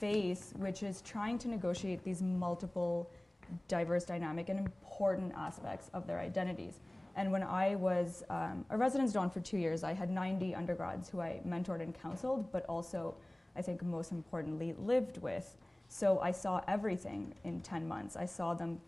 face, which is trying to negotiate these multiple, diverse, dynamic, and important aspects of their identities. And when I was um, a residence don for two years, I had 90 undergrads who I mentored and counseled, but also, I think most importantly, lived with. So I saw everything in 10 months. I saw them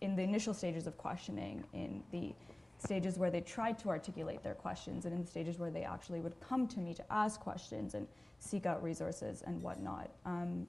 in the initial stages of questioning, in the stages where they tried to articulate their questions, and in the stages where they actually would come to me to ask questions and seek out resources and whatnot. Um,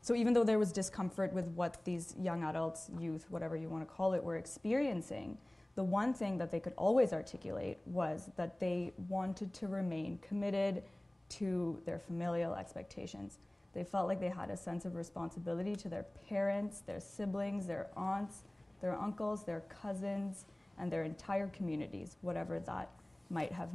so even though there was discomfort with what these young adults, youth, whatever you want to call it, were experiencing, the one thing that they could always articulate was that they wanted to remain committed to their familial expectations. They felt like they had a sense of responsibility to their parents, their siblings, their aunts, their uncles, their cousins, and their entire communities, whatever that might have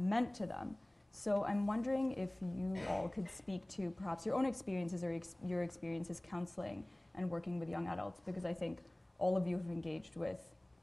meant to them. So I'm wondering if you all could speak to perhaps your own experiences or ex- your experiences counseling and working with young adults, because I think all of you have engaged with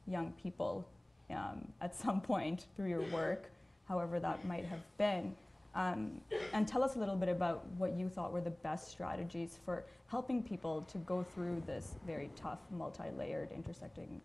young people um, at some point through your work, however that might have been. Um, and tell us a little bit about what you thought were the best strategies for helping people to go through this very tough, multi layered, intersecting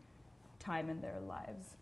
time in their lives.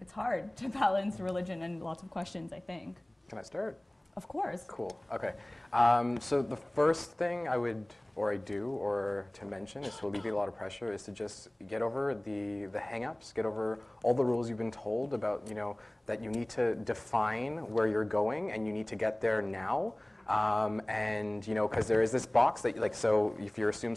It's hard to balance religion and lots of questions, I think. Can I start? Of course. Cool. Okay. Um, so the first thing I would, or I do, or to mention is to alleviate a lot of pressure is to just get over the the hangups, get over all the rules you've been told about, you know, that you need to define where you're going and you need to get there now. Um, and you know, because there is this box that, like, so if you're assumed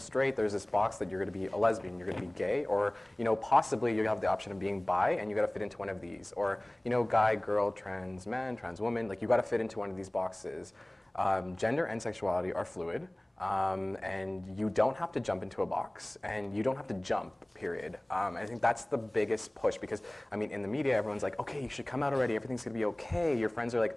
straight, there's this box that you're going to be a lesbian, you're going to be gay, or you know, possibly you have the option of being bi, and you got to fit into one of these, or you know, guy, girl, trans man, trans woman, like you got to fit into one of these boxes. Um, gender and sexuality are fluid. Um, and you don't have to jump into a box, and you don't have to jump. Period. Um, I think that's the biggest push because I mean, in the media, everyone's like, "Okay, you should come out already. Everything's gonna be okay." Your friends are like,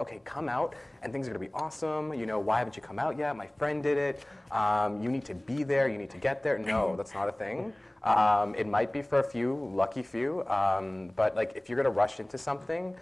"Okay, come out, and things are gonna be awesome." You know, why haven't you come out yet? My friend did it. Um, you need to be there. You need to get there. No, that's not a thing. Um, it might be for a few, lucky few, um, but like if you're gonna rush into something,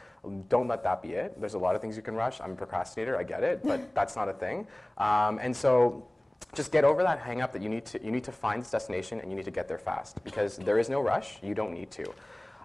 don't let that be it. There's a lot of things you can rush. I'm a procrastinator, I get it, but that's not a thing. Um, and so just get over that hang up that you need to you need to find this destination and you need to get there fast because there is no rush. You don't need to.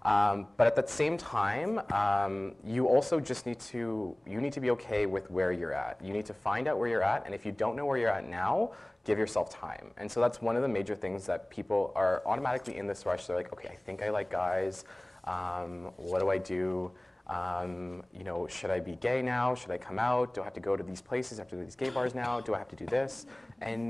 Um, but at the same time um, you also just need to you need to be okay with where you're at. You need to find out where you're at and if you don't know where you're at now give yourself time. And so that's one of the major things that people are automatically in this rush. They're like okay i think i like guys. Um, what do i do um, you know, should I be gay now? Should I come out? Do I have to go to these places? Do I have to go to these gay bars now? Do I have to do this? And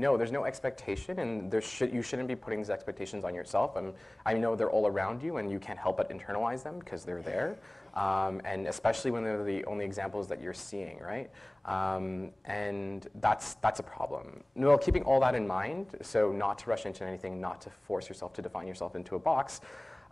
no, there's no expectation, and there should, you shouldn't be putting these expectations on yourself. And I know they're all around you, and you can't help but internalize them because they're there. Um, and especially when they're the only examples that you're seeing, right? Um, and that's that's a problem. Well, keeping all that in mind, so not to rush into anything, not to force yourself to define yourself into a box.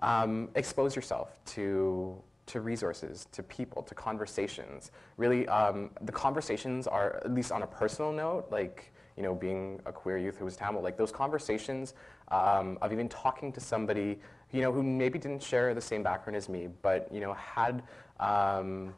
um, expose yourself to to resources, to people, to conversations. Really, um, the conversations are, at least on a personal note, like you know, being a queer youth who was Tamil, like those conversations um, of even talking to somebody, you know, who maybe didn't share the same background as me, but you know, had um,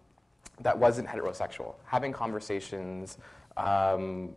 that wasn't heterosexual. Having conversations um,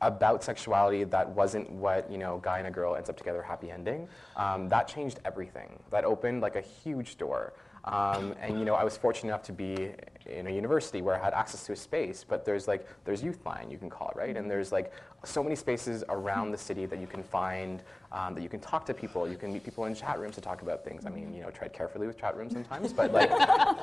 about sexuality that wasn't what you know, guy and a girl ends up together, happy ending. Um, that changed everything. That opened like a huge door. Um, and you know, I was fortunate enough to be in a university where I had access to a space. But there's like there's Youthline, you can call it, right? And there's like so many spaces around the city that you can find um, that you can talk to people. You can meet people in chat rooms to talk about things. I mean, you know, tread carefully with chat rooms sometimes, but like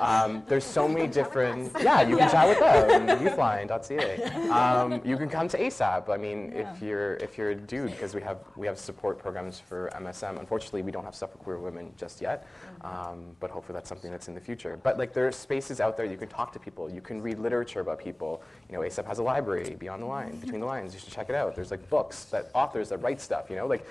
um, there's so many different. Yeah, you can chat with them. Youthline.ca. Um, you can come to ASAP. I mean, Yeah. if you're if you're a dude, because we have we have support programs for MSM. Unfortunately, we don't have stuff for queer women just yet, um, but hopefully that's something that's in the future. But like there are spaces out there you can talk to people. You can read literature about people. You know, ASAP has a library, Beyond the Line, Between the Lines. You should check it out. There's like books that authors that write stuff. You know, like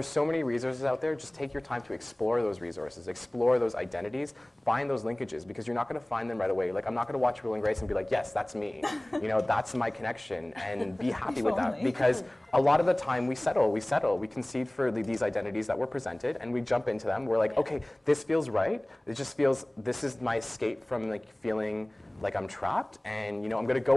there's so many resources out there. Just take your time to explore those resources, explore those identities, find those linkages because you're not going to find them right away. Like I'm not going to watch Will and Grace and be like, yes, that's me. you know, that's my connection, and be happy with that because a lot of the time we settle, we settle, we concede for the, these identities that were presented, and we jump into them. We're like, okay, this feels right. It just feels this is my escape from like feeling like I'm trapped, and you know, I'm going to go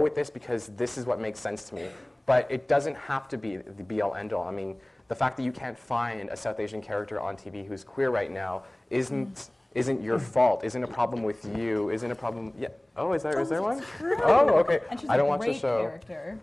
with this because this is what makes sense to me. But it doesn't have to be the be all end all. I mean, the fact that you can't find a South Asian character on TV who's queer right now isn't mm. isn't your fault. Isn't a problem with you. Isn't a problem. Yeah. Oh, is there is oh, there one? Oh, okay. And she's I don't a watch the show. character.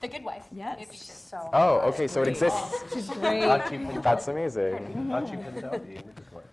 The Good Wife. Yes. If you. So Oh, okay. So it exists. She's great. That's amazing. Archie Panjabi. in Wicked Wife.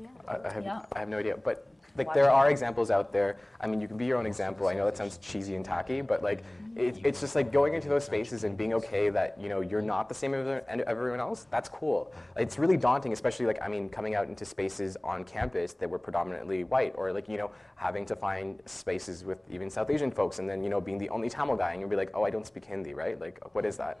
I, I, have, Yeah. I have no idea. But like there are examples out there. I mean, you can be your own example. I know that sounds cheesy and tacky, but like it, it's just like going into those spaces and being okay that you know you're not the same as and everyone else. That's cool. It's really daunting, especially like I mean, coming out into spaces on campus that were predominantly white, or like you know having to find spaces with even South Asian folks, and then you know being the only Tamil guy, and you'll be like, oh, I don't speak Hindi, right? Like, what is that?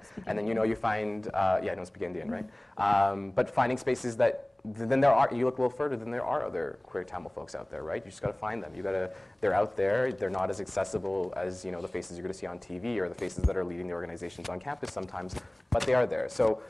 And then you know you find, uh, yeah, I don't speak Indian, right? Um, but finding spaces that th- then there are you look a little further then there are other queer tamil folks out there right you just got to find them you got to they're out there they're not as accessible as you know the faces you're going to see on tv or the faces that are leading the organizations on campus sometimes but they are there so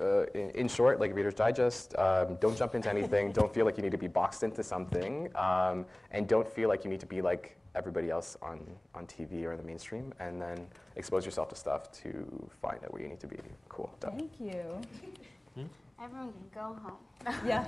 uh, in, in short, like Reader's Digest, um, don't jump into anything. don't feel like you need to be boxed into something, um, and don't feel like you need to be like everybody else on, on TV or in the mainstream. And then expose yourself to stuff to find out where you need to be. Cool. Done. Thank you. Everyone can go home. Yeah.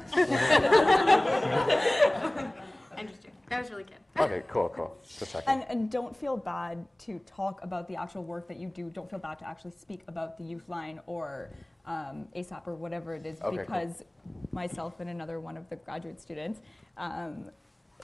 I'm just joking. That was really good. Okay. Cool. Cool. Just checking. And, and don't feel bad to talk about the actual work that you do. Don't feel bad to actually speak about the youth line or um, ASAP or whatever it is, Okay, cool. because myself and another one of the graduate students um,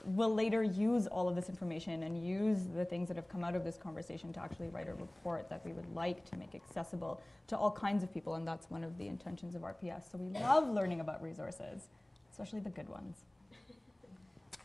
will later use all of this information and use the things that have come out of this conversation to actually write a report that we would like to make accessible to all kinds of people, and that's one of the intentions of RPS. So we love learning about resources, especially the good ones.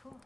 Cool.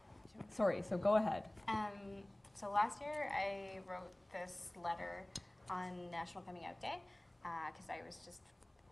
Sorry, so go ahead. Um, so last year I wrote this letter on National Coming Out Day because I was just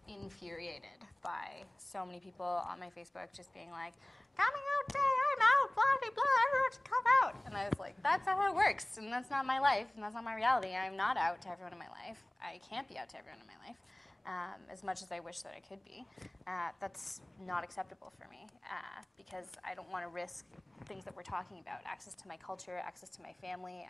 infuriated by so many people on my Facebook just being like, coming out day, I'm out, blah, blah, blah, everyone should come out. And I was like, that's not how it works, and that's not my life, and that's not my reality. I'm not out to everyone in my life. I can't be out to everyone in my life. Um, as much as I wish that I could be, uh, that's not acceptable for me uh, because I don't want to risk things that we're talking about access to my culture, access to my family,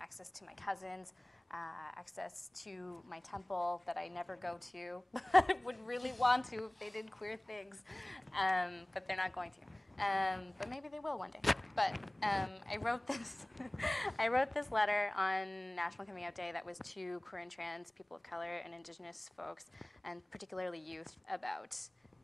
access to my cousins, uh, access to my temple that I never go to, but would really want to if they did queer things, um, but they're not going to. Um, but maybe they will one day. But um, I wrote this. I wrote this letter on National Coming Out Day that was to queer and trans people of color and Indigenous folks, and particularly youth, about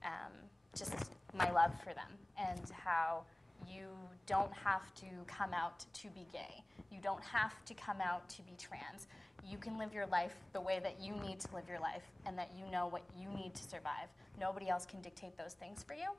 um, just my love for them and how you don't have to come out to be gay. You don't have to come out to be trans. You can live your life the way that you need to live your life and that you know what you need to survive. Nobody else can dictate those things for you.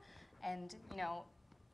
And, you know,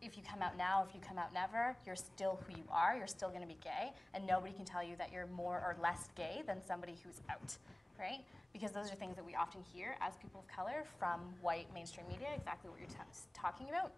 if you come out now, if you come out never, you're still who you are. You're still going to be gay, and nobody can tell you that you're more or less gay than somebody who's out, right? Because those are things that we often hear as people of color from white mainstream media. Exactly what you're talking about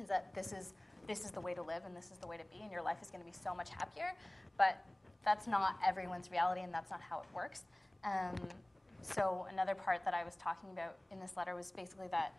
is that this is this is the way to live and this is the way to be, and your life is going to be so much happier. But that's not everyone's reality, and that's not how it works. Um, so another part that I was talking about in this letter was basically that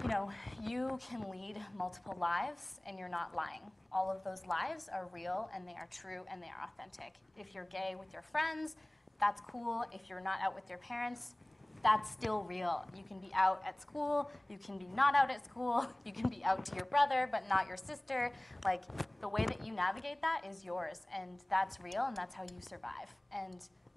you know, you can lead multiple lives and you're not lying. All of those lives are real and they are true and they are authentic. If you're gay with your friends, that's cool. If you're not out with your parents, that's still real. You can be out at school, you can be not out at school, you can be out to your brother but not your sister. Like the way that you navigate that is yours and that's real and that's how you survive. And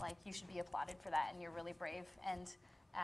like you should be applauded for that and you're really brave and uh,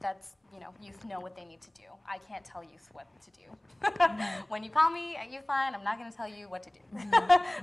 that's you know youth know what they need to do. I can't tell youth what to do. when you call me at Youth Line, I'm not going to tell you what to do.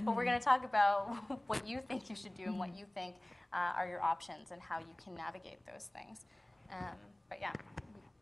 but we're going to talk about what you think you should do and what you think uh, are your options and how you can navigate those things. Um, but yeah,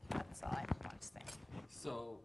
that's all I want to say. So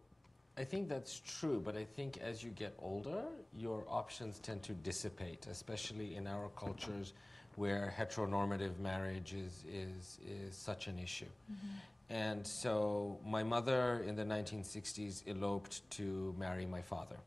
I think that's true, but I think as you get older, your options tend to dissipate, especially in our cultures where heteronormative marriage is, is, is such an issue. Mm-hmm. And so my mother in the 1960s eloped to marry my father.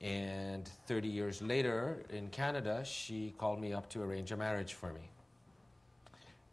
And 30 years later in Canada, she called me up to arrange a marriage for me.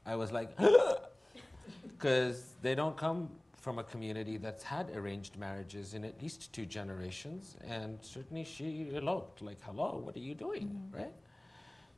I was like, because they don't come from a community that's had arranged marriages in at least two generations. And certainly she eloped, like, hello, what are you doing, mm-hmm. right?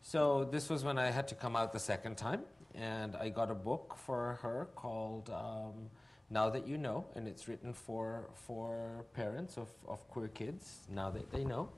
So this was when I had to come out the second time, and I got a book for her called um, Now That You Know, and it's written for, for parents of, of queer kids, now that they know.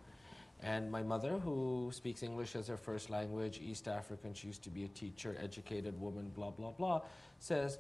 And my mother, who speaks English as her first language, East African, she used to be a teacher, educated woman, blah, blah, blah, says,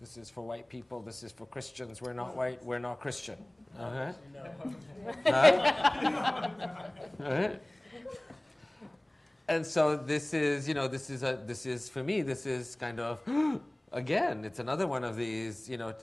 this is for white people, this is for Christians, we're not white, we're not Christian. Okay? No. All right? And so this is, you know, this is a, this is for me, this is kind of, again, it's another one of these, you know,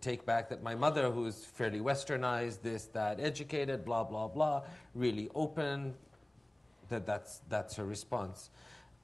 take back that my mother, who's fairly westernized, this, that, educated, blah, blah, blah, really open, that that's, that's her response.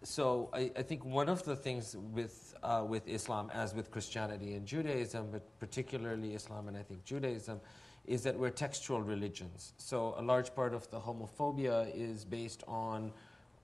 So I, I think one of the things with, uh, with Islam, as with Christianity and Judaism, but particularly Islam and I think Judaism, is that we're textual religions. So a large part of the homophobia is based on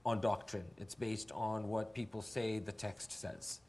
on doctrine. It's based on what people say the text says.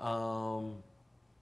Um,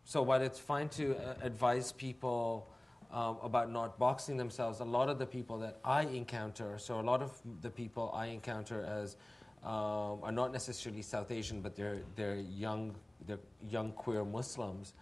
so while it's fine to uh, advise people um, about not boxing themselves, a lot of the people that I encounter, so a lot of the people I encounter as um, are not necessarily South Asian, but they're, they're young, they're young queer Muslims,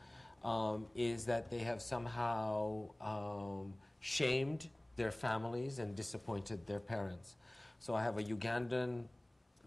um, is that they have somehow um, shamed their families and disappointed their parents. So I have a Ugandan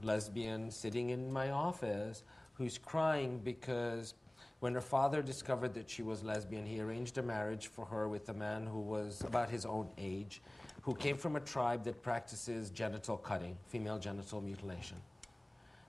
lesbian sitting in my office who's crying because when her father discovered that she was lesbian, he arranged a marriage for her with a man who was about his own age, who came from a tribe that practices genital cutting, female genital mutilation.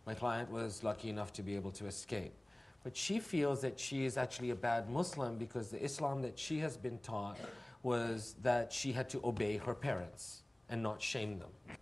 My client was lucky enough to be able to escape. But she feels that she is actually a bad Muslim because the Islam that she has been taught was that she had to obey her parents and not shame them.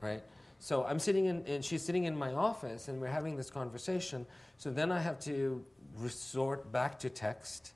Right? So I'm sitting in, and she's sitting in my office, and we're having this conversation. So then I have to resort back to text.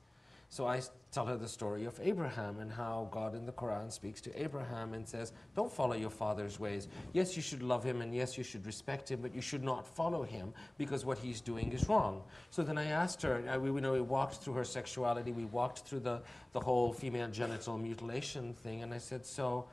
So I tell her the story of Abraham and how God in the Quran speaks to Abraham and says, Don't follow your father's ways. Yes, you should love him and yes, you should respect him, but you should not follow him because what he's doing is wrong. So then I asked her, uh, we, you know, we walked through her sexuality, we walked through the, the whole female genital mutilation thing, and I said, So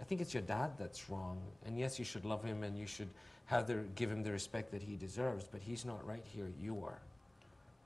I think it's your dad that's wrong. And yes, you should love him and you should have the, give him the respect that he deserves, but he's not right here, you are.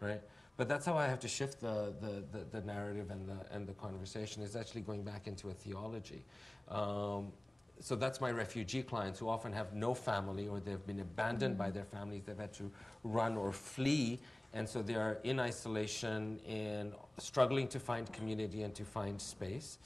Right? But that's how I have to shift the, the, the, the narrative and the, and the conversation, is actually going back into a theology. Um, so that's my refugee clients who often have no family or they've been abandoned mm-hmm. by their families, they've had to run or flee, and so they are in isolation and struggling to find community and to find space.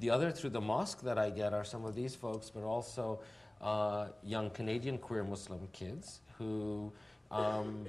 The other through the mosque that I get are some of these folks, but also uh, young Canadian queer Muslim kids who um,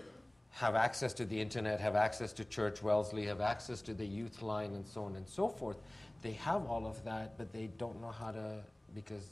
have access to the internet, have access to Church Wellesley, have access to the youth line, and so on and so forth. They have all of that, but they don't know how to because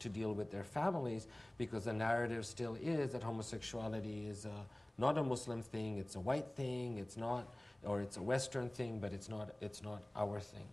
to deal with their families because the narrative still is that homosexuality is a, not a Muslim thing, it's a white thing, it's not or it's a Western thing, but it's not, it's not our thing.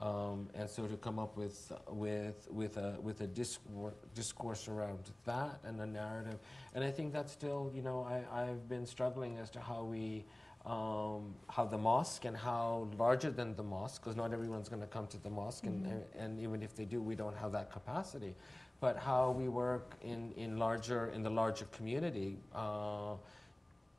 Um, and so to come up with, with, with a, with a discourse, discourse around that and a narrative. And I think that's still, you know, I, I've been struggling as to how we, um, how the mosque and how larger than the mosque, because not everyone's going to come to the mosque, and, and, and even if they do, we don't have that capacity. But how we work in, in larger in the larger community uh,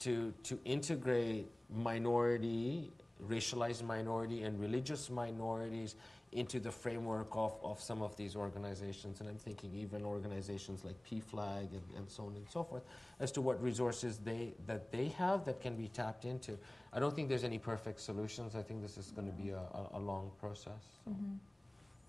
to to integrate minority, racialized minority, and religious minorities into the framework of, of some of these organizations. And I'm thinking even organizations like PFLAG and, and so on and so forth, as to what resources they, that they have that can be tapped into. I don't think there's any perfect solutions. I think this is going to be a, a, a long process. So.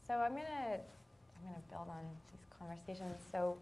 So I'm gonna I'm gonna build on these conversations. So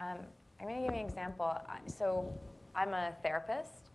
um, I'm gonna give you an example. So I'm a therapist,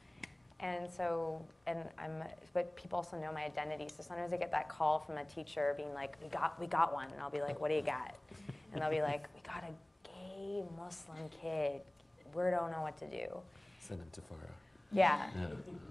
and so and I'm but people also know my identity. So sometimes I get that call from a teacher being like, "We got we got one," and I'll be like, "What do you got?" And they'll be like, "We got a gay Muslim kid. We don't know what to do." Send him to Farah. Yeah,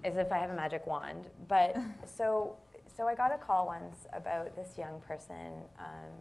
as if I have a magic wand. But so, so I got a call once about this young person. Um,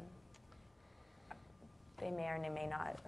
they may or they may not.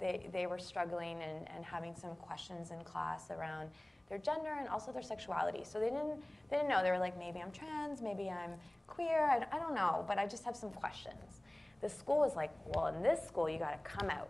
They, they were struggling and, and having some questions in class around their gender and also their sexuality. So they didn't, they didn't know. They were like, maybe I'm trans, maybe I'm queer, I, I don't know, but I just have some questions. The school was like, well, in this school, you got to come out.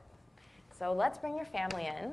So let's bring your family in.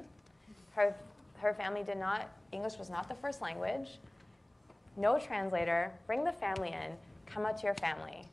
Her, her family did not, English was not the first language. No translator. Bring the family in. Come out to your family.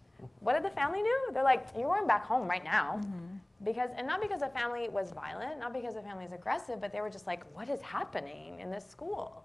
What did the family do? They're like, you're going back home right now. Mm-hmm. Because, and not because the family was violent, not because the family is aggressive, but they were just like, what is happening in this school?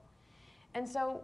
And so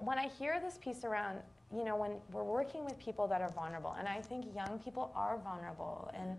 when I hear this piece around, you know, when we're working with people that are vulnerable, and I think young people are vulnerable, and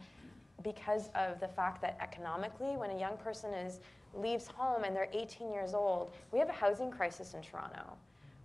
because of the fact that economically, when a young person is leaves home and they're 18 years old, we have a housing crisis in Toronto.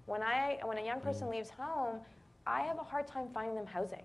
When I when a young person mm. leaves home, I have a hard time finding them housing.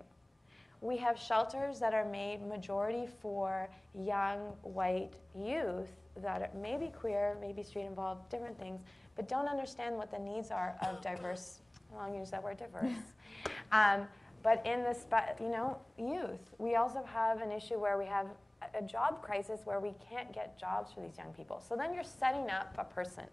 We have shelters that are made majority for young white youth that are maybe queer, maybe street involved, different things, but don't understand what the needs are of diverse. Well, I'll use that word diverse. um, but in the you know youth, we also have an issue where we have a job crisis where we can't get jobs for these young people. So then you're setting up a person.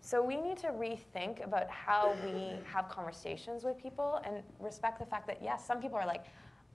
So we need to rethink about how we have conversations with people and respect the fact that yes, some people are like,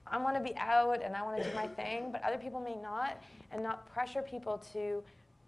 I want to be out and I want to do my thing, but other people may not, and not pressure people to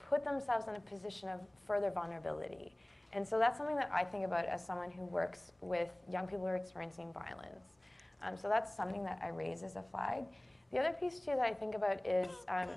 put themselves in a position of further vulnerability. And so that's something that I think about as someone who works with young people who are experiencing violence. Um, so that's something that I raise as a flag. The other piece too that I think about is um,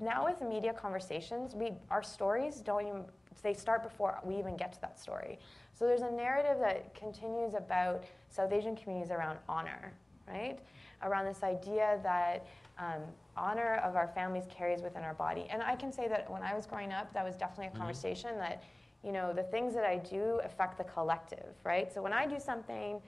now with media conversations, we our stories don't even they start before we even get to that story. So there's a narrative that continues about South Asian communities around honor, right? Around this idea that um, honor of our families carries within our body. And I can say that when I was growing up, that was definitely a conversation that, you know, the things that I do affect the collective, right? So when I do something,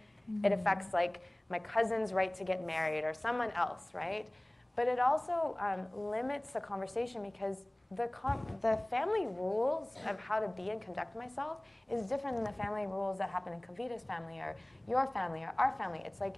it affects like my cousin's right to get married or someone else, right? But it also um, limits the conversation because the, con- the family rules of how to be and conduct myself is different than the family rules that happen in Kavita's family or your family or our family. It's like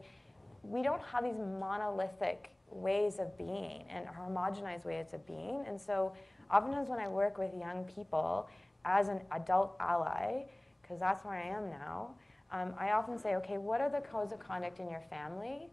we don't have these monolithic ways of being and homogenized ways of being. And so oftentimes when I work with young people as an adult ally, because that's where I am now, um, I often say, okay, what are the codes of conduct in your family?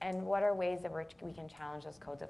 And what are ways that we can challenge those codes of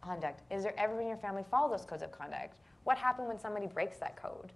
conduct? Is there everyone in your family follow those codes of conduct? What happens when somebody breaks that code?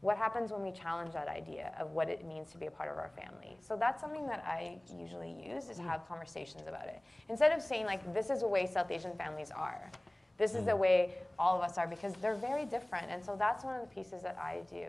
What happens when we challenge that idea of what it means to be a part of our family? So that's something that I usually use is have conversations about it. Instead of saying like this is the way South Asian families are. This is the way all of us are because they're very different. And so that's one of the pieces that I do.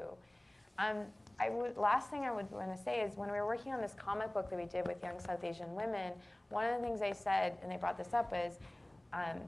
Um, I would, last thing I would want to say is when we were working on this comic book that we did with young South Asian women, one of the things they said, and they brought this up, is um,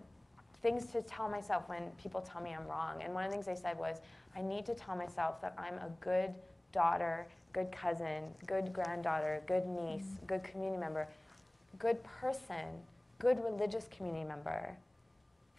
things to tell myself when people tell me I'm wrong. And one of the things they said was, I need to tell myself that I'm a good daughter, good cousin, good granddaughter, good niece, good community member, good person, good religious community member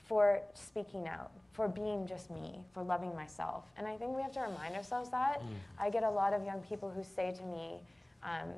for speaking out, for being just me, for loving myself. And I think we have to remind ourselves that. I get a lot of young people who say to me um,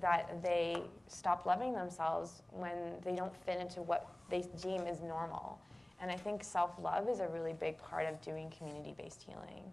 that they stop loving themselves when they don't fit into what they deem as normal. And I think self love is a really big part of doing community based healing.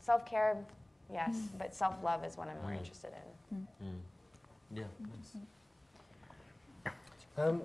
Self care, yes, but self love is what I'm more Mm. interested in. Yeah. Um,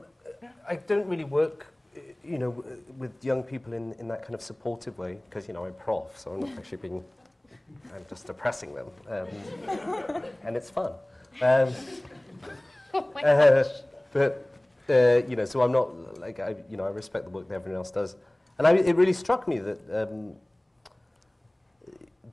I don't really work, uh, you know, with young people in, in that kind of supportive way because, you know, I'm prof, so I'm not actually being, I'm just oppressing them. Um, and it's fun. Um, uh, but, uh, you know, so I'm not, like, I, you know, I respect the work that everyone else does. And I, it really struck me that, um,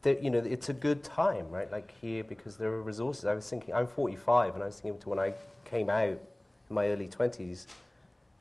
that, you know, it's a good time, right? Like here, because there are resources. I was thinking, I'm 45, and I was thinking to when I came out in my early 20s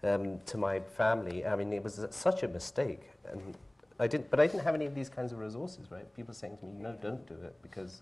um, to my family, I mean, it was such a mistake. And I didn't, but I didn't have any of these kinds of resources, right? People saying to me, no, don't do it, because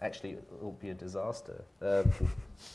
actually it will be a disaster. Um,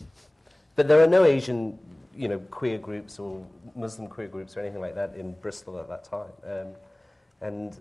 but there are no Asian, you know, queer groups or Muslim queer groups or anything like that in Bristol at that time. Um, and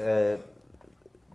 uh,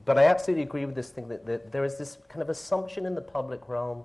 but I absolutely agree with this thing that, that there is this kind of assumption in the public realm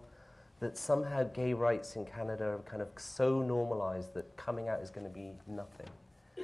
that somehow gay rights in Canada are kind of so normalized that coming out is going to be nothing.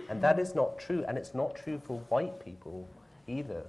And that is not true, and it's not true for white people either.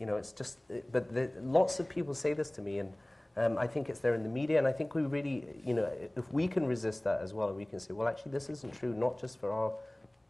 You know, it's just, it, but the, lots of people say this to me, and um, I think it's there in the media, and I think we really, you know, if we can resist that as well, and we can say, well, actually, this isn't true, not just for our,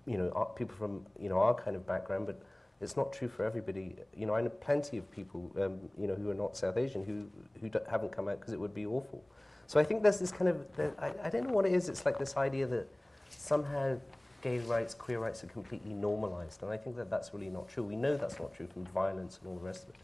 you know, our people from, you know, our kind of background, but it's not true for everybody. You know, I know plenty of people, um, you know, who are not South Asian who, who haven't come out because it would be awful. So I think there's this kind of, there, I, I don't know what it is, it's like this idea that somehow gay rights, queer rights are completely normalized. And I think that that's really not true. We know that's not true from violence and all the rest of it.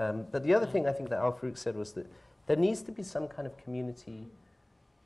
Um, but the other thing I think that El Farouk said was that there needs to be some kind of community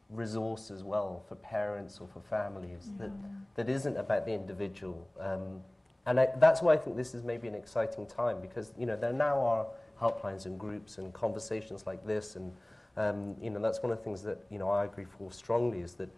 resource as well for parents or for families that, that isn't about the individual. Um, and I, that's why I think this is maybe an exciting time because you know there now are helplines and groups and conversations like this, and um, you know that's one of the things that you know I agree for strongly is that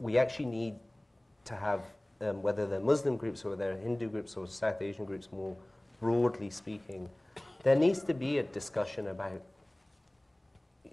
we actually need to have um, whether they're Muslim groups or they're Hindu groups or South Asian groups more broadly speaking, there needs to be a discussion about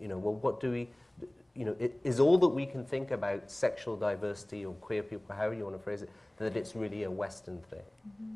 you know well what do we you know, it is all that we can think about sexual diversity or queer people, however you want to phrase it, that it's really a Western thing.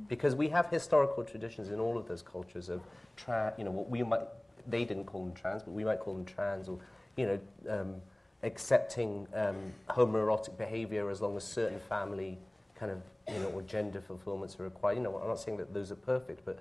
Because we have historical traditions in all of those cultures of, tra- you know, what we might, they didn't call them trans, but we might call them trans, or, you know, um, accepting um, homoerotic behavior as long as certain family kind of, you know, or gender fulfillments are required. You know, I'm not saying that those are perfect, but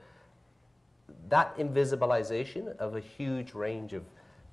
that invisibilization of a huge range of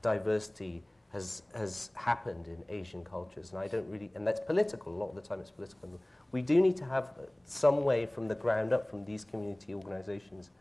diversity has, has happened in Asian cultures, and I don't really, and that's political, a lot of the time it's political. We do need to have some way from the ground up, from these community organizations,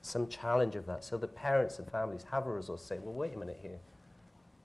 some challenge of that, so that parents and families have a resource to say, well, wait a minute here.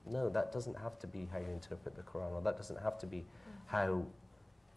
No, that doesn't have to be how you interpret the Quran, or that doesn't have to be how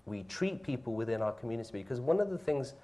we treat people within our community. Because one of the things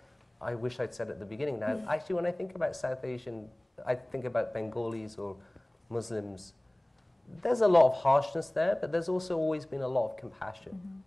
I wish I'd said at the beginning now, mm. actually, when I think about South Asian, I think about Bengalis or Muslims, there's a lot of harshness there, but there's also always been a lot of compassion.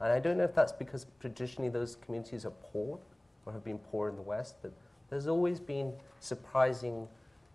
And I don't know if that's because traditionally those communities are poor or have been poor in the West, but there's always been surprising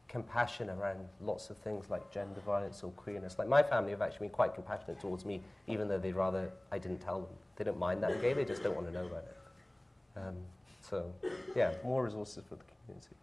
compassion around lots of things like gender violence or queerness. Like my family have actually been quite compassionate towards me, even though they'd rather I didn't tell them. They don't mind that I'm gay, they just don't want to know about it. Um, so, yeah, more resources for the community.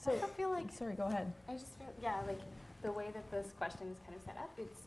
So, I feel like sorry, go ahead. I just feel, yeah, like the way that this question is kind of set up, it's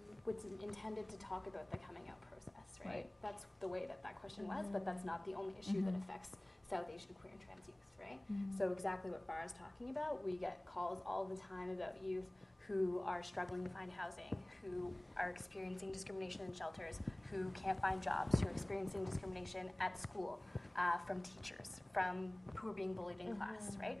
what's intended to talk about the coming out process, right? Right. That's the way that that question was, but that's not the only issue that Mhm. affects South Asian queer and trans youth, right? Mm-hmm. So exactly what Farah's talking about, we get calls all the time about youth who are struggling to find housing, who are experiencing discrimination in shelters, who can't find jobs, who are experiencing discrimination at school uh, from teachers, from who are being bullied in mm-hmm. class, right?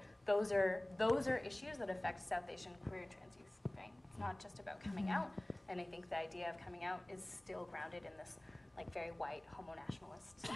Those are those are issues that affect South Asian queer and trans youth, right? It's not just about coming mm-hmm. out, and I think the idea of coming out is still grounded in this like very white homo nationalist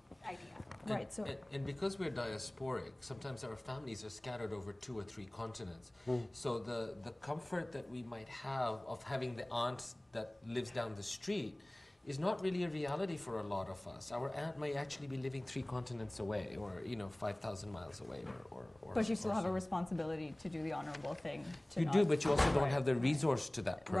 idea. And- Right, so- and, and because we're diasporic, sometimes our families are scattered over two or three continents. Hmm. So the, the comfort that we might have of having the aunt that lives down the street is not really a reality for a lot of us. Our aunt may actually be living three continents away, or you know, five thousand miles away, or. or, or But you still have a responsibility to do the honourable thing. To You do, but you also don't Right. have the resource to that Right.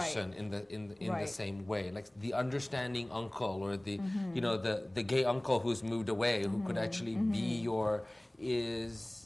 person in the in the, in the same way. Like the understanding uncle or the Mm-hmm. you know the the gay uncle who's moved away who could actually be Mm-hmm. your is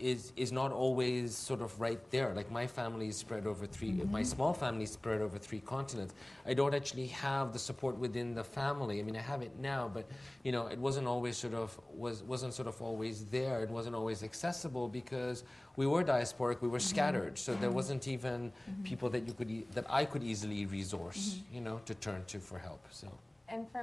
is is not always sort of right there. Like my family is spread over 3 Mm-hmm. my small family is spread over three continents. I don't actually have the support within the family. I mean, I have it now, but you know, it wasn't always sort of was wasn't sort of always there. It wasn't always accessible because we were diasporic, we were Mm-hmm. scattered, so there wasn't even people that you could e- that I could easily resource, Mm-hmm. you know, to turn to for help. So. And for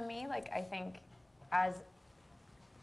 me, like I think as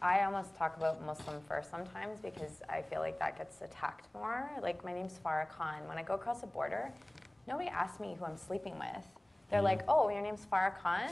I almost talk about Muslim first sometimes because I feel like that gets attacked more. Like my name's Farah Khan. When I go across the border, nobody asks me who I'm sleeping with. They're mm. like, "Oh, your name's Farah Khan?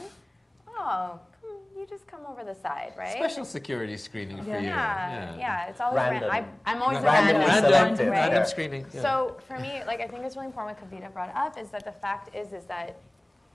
Oh, come, you just come over the side, right?" Special security screening for you. Yeah, yeah, It's always Random. ran- I, I'm always Randomly random. selected. right? Random screening. yeah. So for me, like I think it's really important what Kavita brought up is that the fact is is that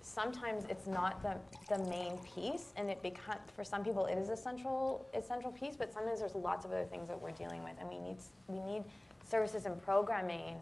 sometimes it's not the, the main piece and it become for some people it is a central essential piece, but sometimes there's lots of other things that we're dealing with and we need we need services and programming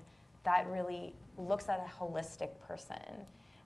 that really looks at a holistic person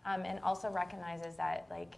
um, and also recognizes that like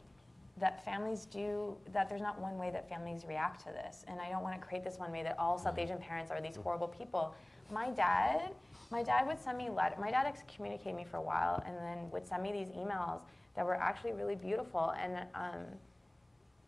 that families do that there's not one way that families react to this and i don't want to create this one way that all south asian parents are these horrible people. My dad my dad would send me letter my dad excommunicated me for a while and then would send me these emails that were actually really beautiful. And um,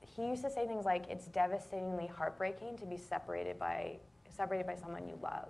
he used to say things like it's devastatingly heartbreaking to be separated by separated by someone you love.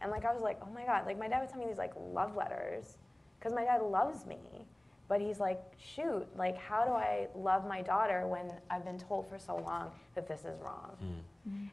And like i was like oh my god. Like my dad would send me these like love letters because my dad loves me. But he's like shoot like how do i love my daughter when i've been told for so long that this is wrong?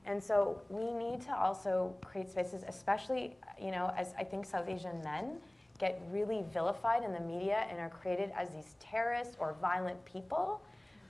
And so we need to also create spaces especially you know as i think south asian men get really vilified in the media and are created as these terrorists or violent people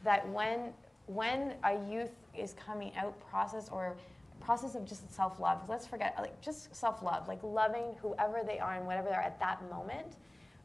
that when when a youth is coming out process or process of just self-love let's forget like just self-love like loving whoever they are and whatever they're at that moment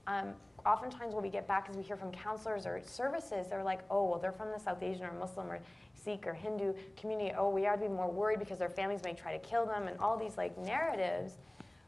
um, oftentimes what we get back is we hear from counselors or services they're like oh well they're from the south asian or muslim or sikh or hindu community. Oh we ought to be more worried because their families may try to kill them and all these like narratives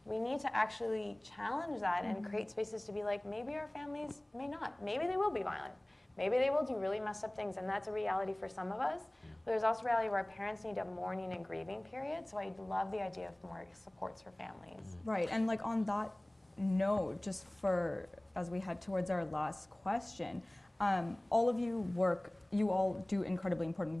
we need to actually challenge that and create spaces to be like maybe our families may not. Maybe they will be violent. Maybe they will do really messed up things and that's a reality for some of us. But there's also a reality where parents need a mourning and grieving period so i love the idea of more supports for families. Right, and like on that note, just for as we head towards our last question, um, all of you work. You all do incredibly important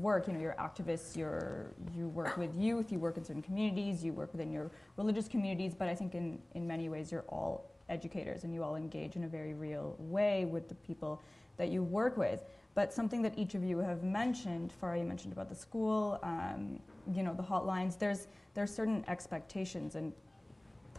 work. You know, you're activists. You're you work with youth. You work in certain communities. You work within your religious communities. But I think in in many ways, you're all educators, and you all engage in a very real way with the people that you work with. But something that each of you have mentioned, Farah, you mentioned about the school, um, you know, the hotlines. There's there's certain expectations and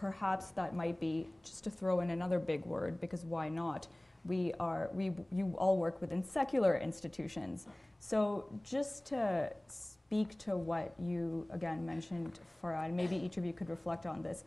perhaps that might be just to throw in another big word because why not we are we you all work within secular institutions. So just to speak to what you again mentioned Farah, maybe each of you could reflect on this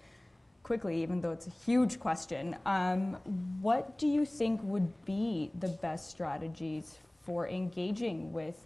quickly even though it's a huge question. Um, what do you think would be the best strategies for engaging with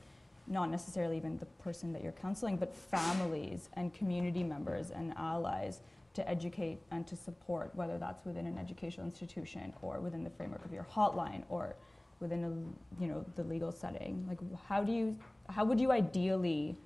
not necessarily even the person that you're counseling, but families and community members and allies to educate and to support, whether that's within an educational institution or within the framework of your hotline or within a, you know the legal setting. Like, how do you, how would you ideally,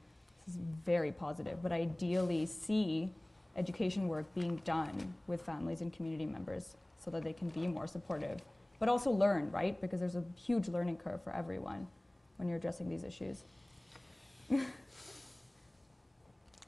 this is very positive, but ideally see education work being done with families and community members so that they can be more supportive, but also learn, right? Because there's a huge learning curve for everyone when you're addressing these issues.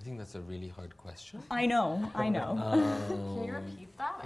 I think that's a really hard question. I know, I know. Can you Um, repeat that?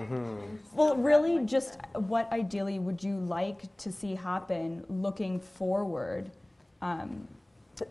Well, really, just what ideally would you like to see happen looking forward? Um,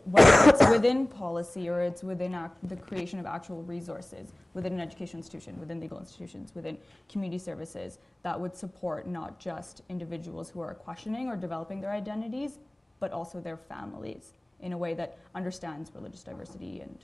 whether it's within policy or it's within ac- the creation of actual resources within an education institution, within legal institutions, within community services that would support not just individuals who are questioning or developing their identities, but also their families in a way that understands religious diversity and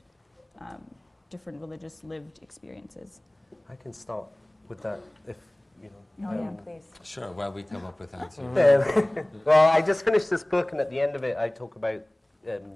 um, different religious lived experiences. I can start with that if you know. Oh, yeah, um, Please. Sure, while we come up with answers. Um, well, I just finished this book, and at the end of it, I talk about um,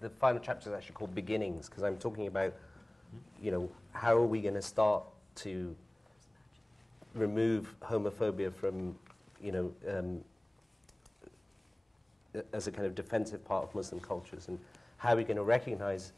the final chapter is actually called Beginnings, because I'm talking about, you know, how are we going to start to remove homophobia from, you know, um, as a kind of defensive part of Muslim cultures, and how are we going to recognize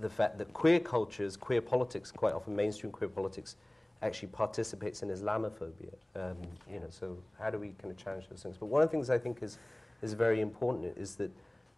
the fact that queer cultures, queer politics, quite often mainstream queer politics, actually participates in Islamophobia. Um, you know, so how do we kind of challenge those things? But one of the things I think is is very important is that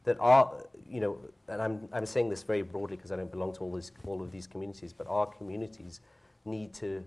that our, you know, and I'm I'm saying this very broadly because I don't belong to all these all of these communities, but our communities need to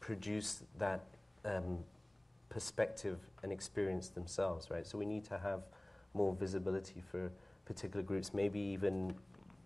produce that um, perspective and experience themselves, right? So we need to have more visibility for particular groups, maybe even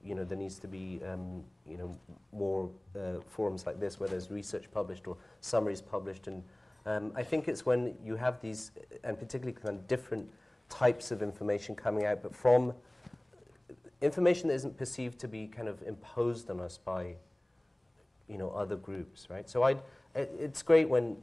you know, there needs to be, um, you know, more uh, forums like this where there's research published or summaries published. And um, I think it's when you have these, and particularly kind of different types of information coming out, but from information that isn't perceived to be kind of imposed on us by, you know, other groups, right? So I'd, it's great when,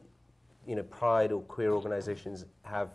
you know, Pride or queer organizations have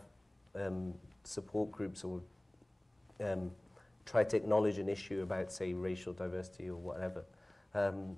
um, support groups or um, try to acknowledge an issue about, say, racial diversity or whatever. Um,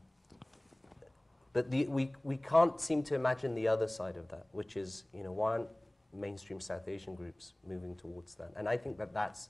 but the, we, we can't seem to imagine the other side of that, which is, you know, why aren't mainstream South Asian groups moving towards that? And I think that that's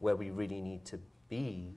where we really need to be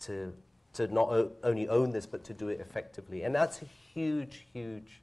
to, to not o- only own this, but to do it effectively. And that's a huge, huge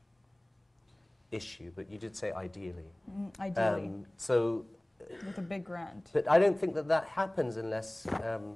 issue, but you did say ideally. Mm, ideally, Um, so with a big grant. but I don't think that that happens unless um,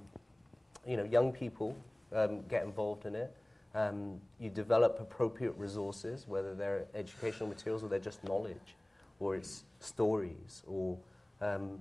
you know young people um, get involved in it. Um, you develop appropriate resources, whether they're educational materials or they're just knowledge, or it's stories, or um,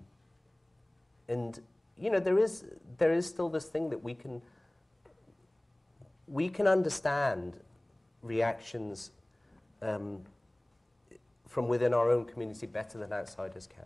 and you know there is there is still this thing that we can we can understand reactions um, from within our own community better than outsiders can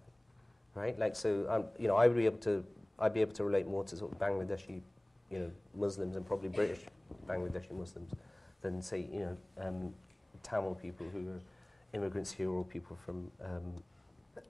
right? Like, so, um, you know, I would be able to, I'd be able to relate more to sort of Bangladeshi, you know, Muslims and probably British Bangladeshi Muslims than, say, you know, um, Tamil people who are immigrants here or people from um,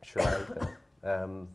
Sri Lanka. Um,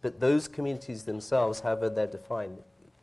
but those communities themselves, however they're defined,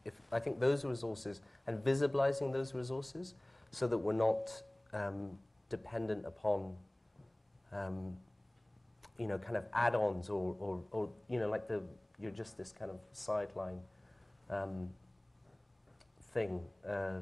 if, I think those resources and visibilizing those resources so that we're not um, dependent upon um, you know, kind of add-ons or, or, or, you know, like the, you're just this kind of sideline um, thing. Uh,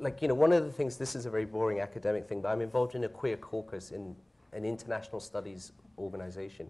like, you know, one of the things, this is a very boring academic thing, but I'm involved in a queer caucus in an international studies organization.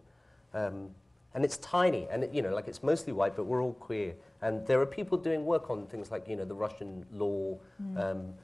Um, and it's tiny, and it, you know, like it's mostly white, but we're all queer. And there are people doing work on things like, you know, the Russian law, um,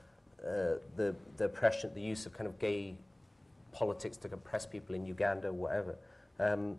uh, the, the oppression, the use of kind of gay politics to oppress people in Uganda or whatever. Um,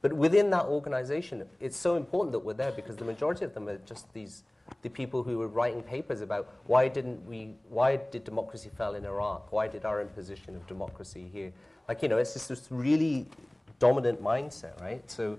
but within that organization, it's so important that we're there because the majority of them are just these the people who were writing papers about why didn't we why did democracy fail in Iraq? Why did our imposition of democracy here? Like, you know, it's just this really dominant mindset, right? So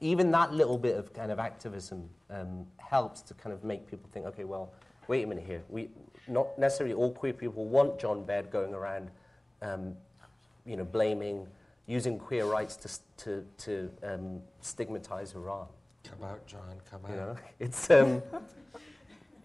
even that little bit of kind of activism um, helps to kind of make people think, okay, well, wait a minute here. We not necessarily all queer people want John Baird going around um, you know, blaming, using queer rights to, to, to um, stigmatize Iran. Come out, John, come out. You know, it's um,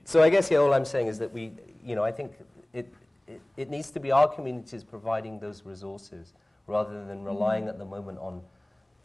so. I guess yeah. All I'm saying is that we, you know, I think it, it it needs to be our communities providing those resources rather than relying at the moment on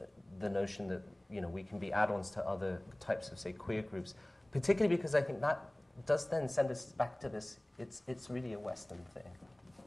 uh, the notion that you know we can be add-ons to other types of say queer groups. Particularly because I think that does then send us back to this. It's it's really a Western thing.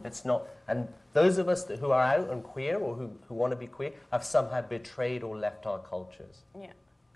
It's not, and those of us that, who are out and queer or who, who want to be queer have somehow betrayed or left our cultures. Yeah.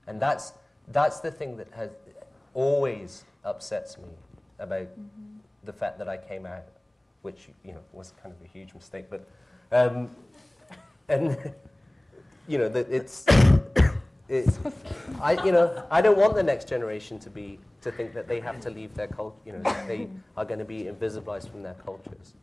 And that's, that's the thing that has always upsets me about the fact that I came out, which you know was kind of a huge mistake. But um, and you know that it's, it, I you know I don't want the next generation to be to think that they have to leave their culture. You know that they are going to be invisibilized from their cultures.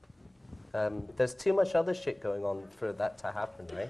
Um, there's too much other shit going on for that to happen, right?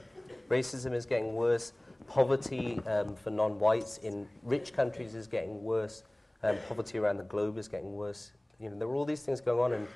Racism is getting worse. Poverty um, for non-whites in rich countries is getting worse. Um, poverty around the globe is getting worse. You know, there are all these things going on, and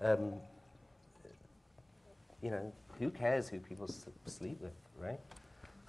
um, you know, who cares who people sleep with, right?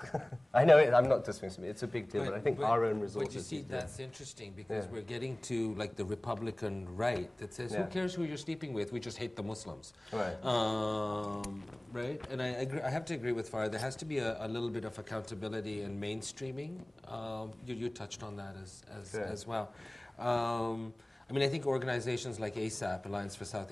I know it, I'm not dismissing it. It's a big deal, but, I think our own resources. But you see, that's interesting because Yeah. we're getting to like the Republican right that says, Yeah. who cares who you're sleeping with? We just hate the Muslims. Right. Um, right? And I, agree, I have to agree with Farah. There has to be a, a little bit of accountability and mainstreaming. Um, you, you touched on that as, as, Yeah. as well. Um, I mean, I think organizations like ASAP, Alliance for South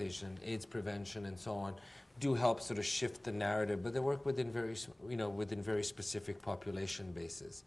Asian AIDS Prevention, and so on, do help sort of shift the narrative, but they work within very, you know, within very specific population bases.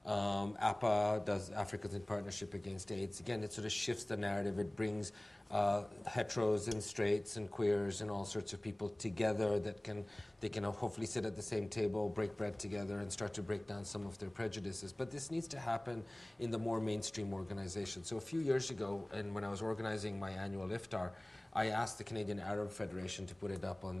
Um, APA does Africans in Partnership Against AIDS. Again, it sort of shifts the narrative. It brings uh, heteros and straights and queers and all sorts of people together that can they can hopefully sit at the same table, break bread together, and start to break down some of their prejudices. But this needs to happen in the more mainstream organizations. So a few years ago, and when I was organizing my annual iftar, I asked the Canadian Arab Federation to put it up on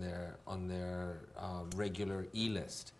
their on their um, regular e list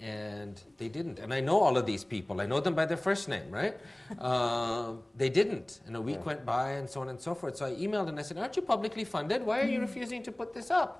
and they didn't. And I know all of these people. I know them by their first name, right? Um, they didn't. And a week went by, and so on and so forth. So I emailed and I said, "Aren't you publicly funded? Why are you refusing to put this up?"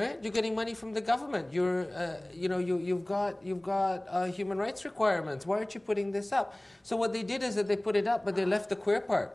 Right? You're getting money from the government. You're, uh, you know, you, you've got you've got uh, human rights requirements. Why aren't you putting this up? So what they did is that they put it up, but they left the queer part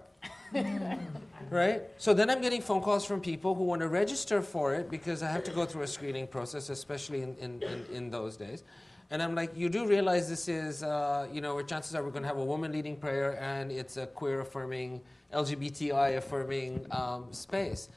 right? So then I'm getting phone calls from people who want to register for it because I have to go through a screening process, especially in, in, in, in those days. And I'm like, you do realize this is, uh, you know, chances are we're going to have a woman leading prayer and it's a queer affirming, LGBTI affirming um, space.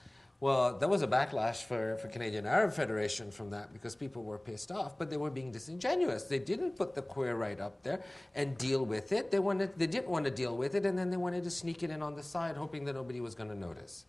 Well, there was a backlash for, for Canadian Arab Federation from that because people were pissed off, but they were being disingenuous. They didn't put the queer right up there and deal with it. They, wanted, they didn't want to deal with it, and then they wanted to sneak it in on the side, hoping that nobody was going to notice.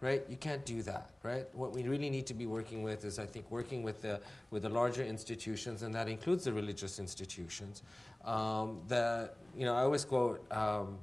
Right? You can't do that, right? What we really need to be working with is, I think, working with the, with the larger institutions, and that includes the religious institutions. Um, that, you know, I always quote, um,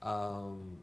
um,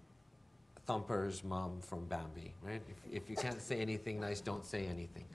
Thumper's mom from Bambi, right? If, if you can't say anything nice, don't say anything.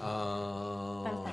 Um,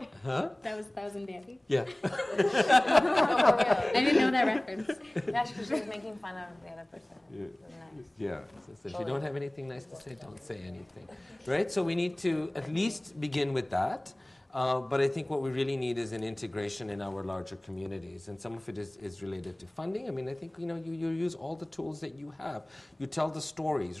huh? That was that was in Bambi. Yeah. No. I didn't know that reference. Yeah, she was making fun of the other person. Yeah. It nice. Yeah. So, so if you don't have anything nice to say, don't say anything, right? So we need to at least begin with that. Uh, but I think what we really need is an integration in our larger communities, and some of it is, is related to funding. I mean, I think you know you, you use all the tools that you have. You tell the stories,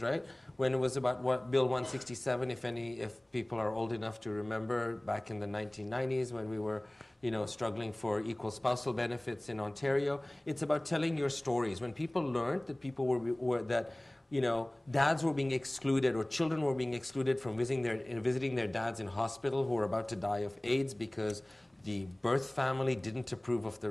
right? When it was about what Bill 167, if any, if people are old enough to remember, back in the 1990s when we were you know, struggling for equal spousal benefits in Ontario. It's about telling your stories. When people learned that people were, were that you know, dads were being excluded or children were being excluded from visiting their, visiting their dads in hospital who were about to die of AIDS because the birth family didn't approve of the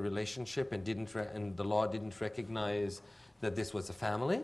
relationship and, didn't and the law didn't recognize that this was a family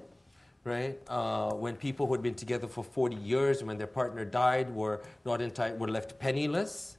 right? Uh, when people who had been together for 40 years, and when their partner died, were not entitled, were left penniless,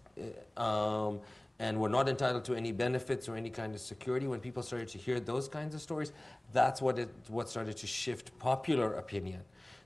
uh, um, and were not entitled to any benefits or any kind of security. When people started to hear those kinds of stories, that's what it, what started to shift popular opinion.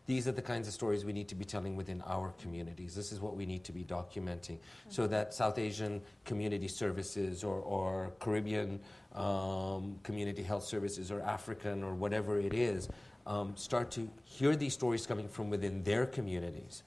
These are the kinds of stories we need to be telling within our communities. This is what we need to be documenting so that South Asian community services or, or Caribbean um, community health services or African or whatever it is um, start to hear these stories coming from within their communities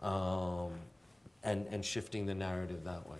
um, and, and shifting the narrative that way.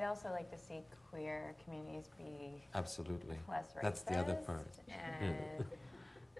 I'd also like to see queer communities be Absolutely. less racist. That's the other part. And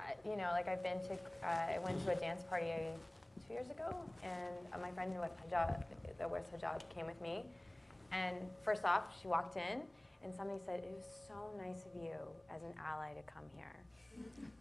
I, you know, like I've been to, uh, I went to a dance party uh, two years ago, and uh, my friend with hijab, that wears hijab, came with me. And first off, she walked in, and somebody said, "It was so nice of you as an ally to come here."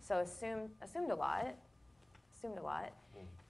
So assumed assumed a lot, assumed a lot.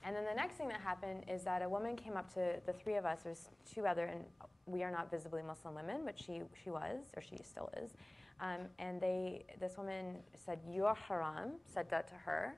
And then the next thing that happened is that a woman came up to the three of us. There's two other, and we are not visibly Muslim women, but she she was, or she still is. Um, and they, this woman said, "You're haram," said that to her,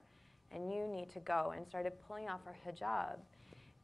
and you need to go, and started pulling off her hijab.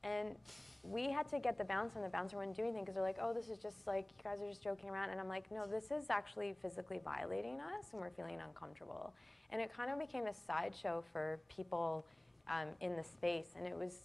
And we had to get the bouncer, and the bouncer wouldn't do anything because they're like, "Oh, this is just like you guys are just joking around." And I'm like, "No, this is actually physically violating us, and we're feeling uncomfortable." And it kind of became a sideshow for people um, in the space, and it was.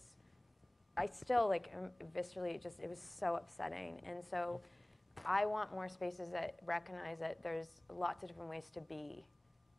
I still like um, viscerally just it was so upsetting, and so I want more spaces that recognize that there's lots of different ways to be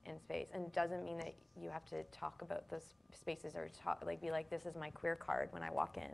in space, and doesn't mean that you have to talk about those spaces or talk like be like this is my queer card when I walk in,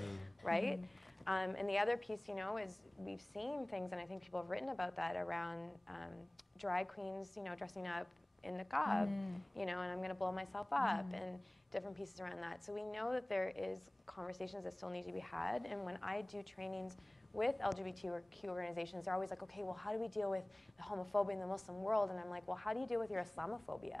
right? Um, and the other piece, you know, is we've seen things, and I think people have written about that around um, drag queens, you know, dressing up in niqab, mm. you know, and I'm going to blow myself up, mm-hmm. and different pieces around that. So we know that there is conversations that still need to be had. And when I do trainings with LGBTQ or Q organizations, they're always like, okay, well, how do we deal with the homophobia in the Muslim world? And I'm like, well, how do you deal with your Islamophobia?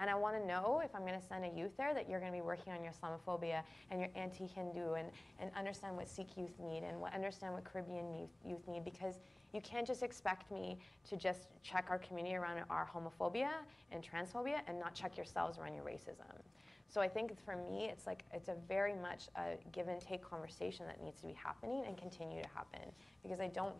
And I want to know if I'm going to send a youth there that you're going to be working on your Islamophobia and your anti-Hindu and, and understand what Sikh youth need and what, understand what Caribbean youth, youth need because you can't just expect me to just check our community around our homophobia and transphobia and not check yourselves around your racism. So I think for me, it's like it's a very much a give and take conversation that needs to be happening and continue to happen because I don't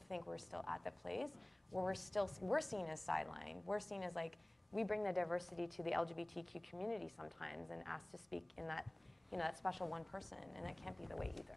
think we're still at the place where we're still we're seen as sideline. We're seen as like we bring the diversity to the LGBTQ community sometimes and asked to speak in that you know that special one person, and that can't be the way either.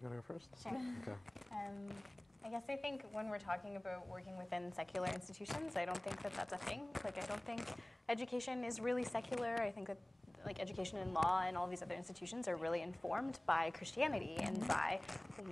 You want to go first? Sure. Okay. Um, I guess I think when we're talking about working within secular institutions, I don't think that that's a thing. Like, I don't think education is really secular. I think that like education and law and all these other institutions are really informed by Christianity and by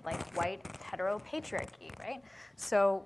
like white hetero patriarchy, right? So,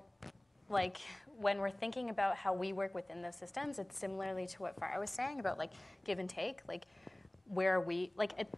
like when we're thinking about how we work within those systems, it's similarly to what Farah was saying about like give and take. Like where we like it,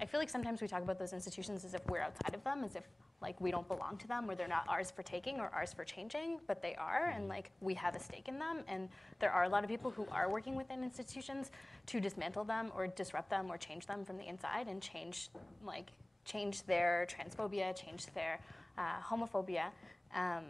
I feel like sometimes we talk about those institutions as if we're outside of them, as if like we don't belong to them or they're not ours for taking or ours for changing, but they are and like we have a stake in them and there are a lot of people who are working within institutions to dismantle them or disrupt them or change them from the inside and change like change their transphobia, change their uh, homophobia. Um,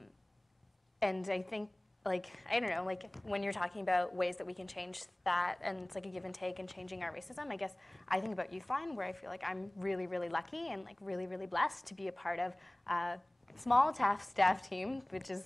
and I think like I don't know, like when you're talking about ways that we can change that and it's like a give and take and changing our racism, I guess I think about Youthline where I feel like I'm really, really lucky and like really, really blessed to be a part of a small tough staff team, which is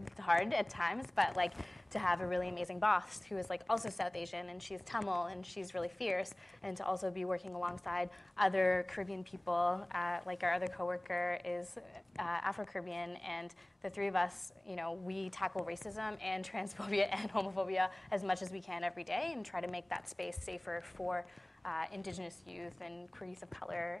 hard at times, but like to have a really amazing boss who is like also South Asian and she's Tamil and she's really fierce, and to also be working alongside other Caribbean people, uh, like our other coworker is uh, Afro Caribbean, and the three of us, you know, we tackle racism and transphobia and homophobia as much as we can every day, and try to make that space safer for uh, Indigenous youth and queer youth of color.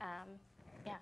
Um, yeah.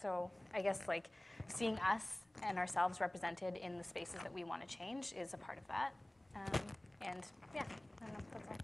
So I guess like seeing us and ourselves represented in the spaces that we want to change is a part of that. Um, and yeah, I don't know. That's all.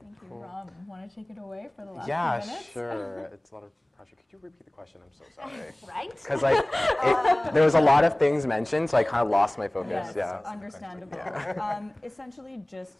Thank you, Cool. Rob. Want to take it away for the last Yeah, few minutes? sure. it's a lot of pressure. Could you repeat the question? I'm so sorry. Right? Because like it, there was a lot of things mentioned, so I kind of lost my focus. Yes, yeah. understandable. Um, essentially, just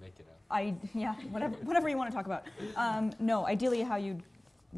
Make it up. I yeah, whatever whatever you want to talk about. Um, no, ideally, how you'd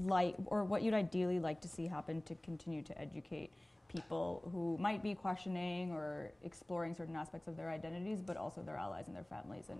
like or what you'd ideally like to see happen to continue to educate people who might be questioning or exploring certain aspects of their identities, but also their allies and their families and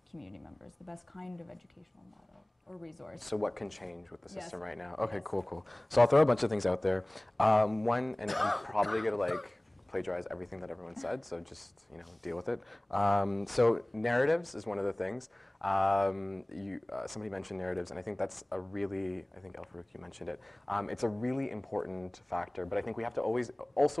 community members. The best kind of educational model or resource. So what can change with the Yes. system right now? Okay, Yes. cool, cool. So I'll throw a bunch of things out there. Um, one, and I'm probably gonna like plagiarize everything that everyone said, so just you know deal with it. Um, so narratives is one of the things. Um, you, uh, somebody mentioned narratives, and I think that's a really, I think El Farouk, you mentioned it. Um, it's a really important factor, but I think we have to always also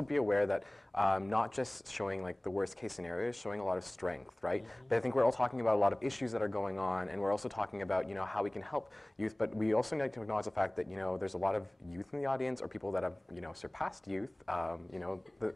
be aware that um, not just showing like the worst case scenarios, showing a lot of strength, right? But I think we're all talking about a lot of issues that are going on, and we're also talking about you know how we can help youth. But we also need to acknowledge the fact that you know there's a lot of youth in the audience, or people that have you know surpassed youth. Um, you know, the,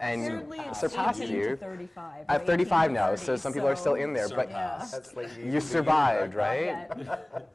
and Apparently, surpassed 18 to youth 35. at 18 35 now. 30, So some people are still in there, but Yeah. You survived, right?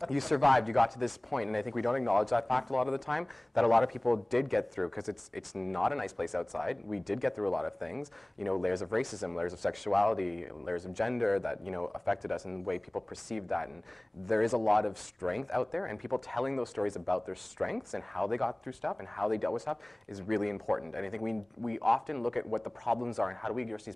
You survived. You got to this point, and I think we don't acknowledge that fact a lot of the time. That a lot of people did get through because it's it's not a nice place outside. We did get through a lot of things. You know, layers of racism, layers of sexuality, layers of gender that you know affected us and the way people perceived that. And there is a lot of strength out there, and people telling those stories about their strengths and how they got through stuff and how they dealt with stuff is really important. And I think we we often look at what the problems are and how do we address these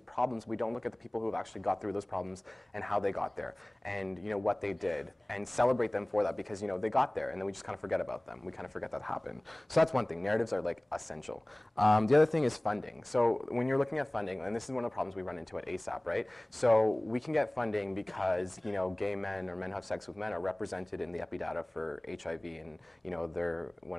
problems. We don't look at the people who have actually got through those problems and how they got there and you know what they did and celebrate them for that because you know they got there and then we just kind of forget about them. We kind of forget that happened. So that's one thing. Narratives are like essential. Um, the other thing is funding. So when you're looking at funding, and this is one of the problems we run into at ASAP, right? So we can get funding because you know gay men or men have sex with men are represented in the epidata for HIV and you know they're one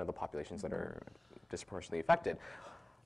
of the populations that are disproportionately affected.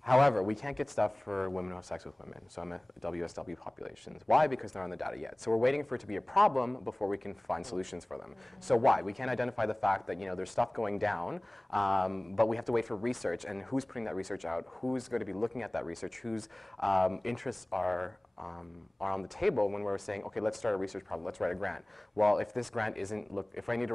However, we can't get stuff for women who have sex with women. So I'm at WSW populations. Why? Because they're on the data yet. So we're waiting for it to be a problem before we can find solutions for them. So why? We can't identify the fact that you know there's stuff going down, um, but we have to wait for research. And who's putting that research out? Who's going to be looking at that research? Whose um, interests are um, are on the table when we're saying, okay, let's start a research problem, let's write a grant. Well, if this grant isn't, look, if I need to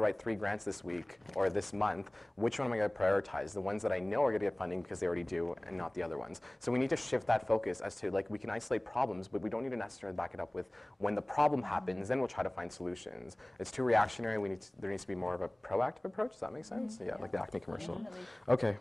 write three grants this week or this month, which one am I going to prioritize? The ones that I know are going to get funding because they already do and not the other ones. So we need to shift that focus as to, like, we can isolate problems, but we don't need to necessarily back it up with when the problem happens, then we'll try to find solutions. It's too reactionary, we need to, there needs to be more of a proactive approach, does that make sense? Yeah, like the Acme commercial. Okay.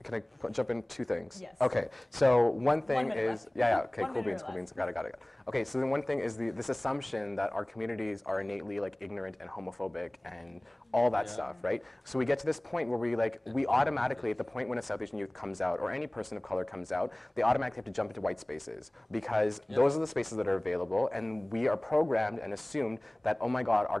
Can I jump in two things? Yes. Okay. So one thing minute is, left. yeah, yeah. Okay. One cool beans. Cool beans. Got it. Got it. Got it. Okay. So then one thing is the, this assumption that our communities are innately like ignorant and homophobic and all that stuff, right? So we get to this point where we like we automatically at the point when a South Asian youth comes out or any person of color comes out, they automatically have to jump into white spaces because those are the spaces that are available, and we are programmed and assumed that oh my God, our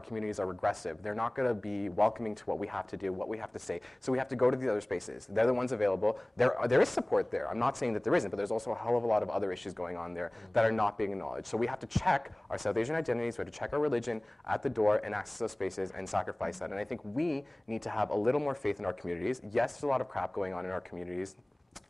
communities are regressive. They're not going to be welcoming to what we have to do, what we have to say. So we have to go to the other spaces. They're the ones available. There, are, there is support there. I'm not saying that there isn't, but there's also a hell of a lot of other issues going on there mm. that are not being acknowledged. So we have to check our South Asian identities. We have to check our religion at the door and access those spaces and sacrifice that. And I think we need to have a little more faith in our communities. Yes, there's a lot of crap going on in our communities.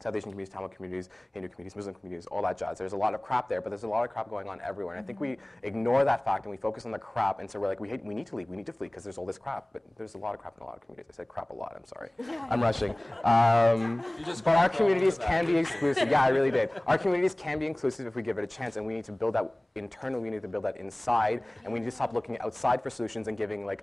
South Asian communities, Tamil communities, Hindu communities, Muslim communities, all that jazz. There's a lot of crap there, but there's a lot of crap going on everywhere. And I think we ignore that fact and we focus on the crap, and so we're like, we, hate, we need to leave, we need to flee because there's all this crap. But there's a lot of crap in a lot of communities. I said crap a lot. I'm sorry. I'm rushing. Um, but our communities can be exclusive. Yeah, I really did. Our communities can be inclusive if we give it a chance, and we need to build that internally. We need to build that inside, and we need to stop looking outside for solutions and giving like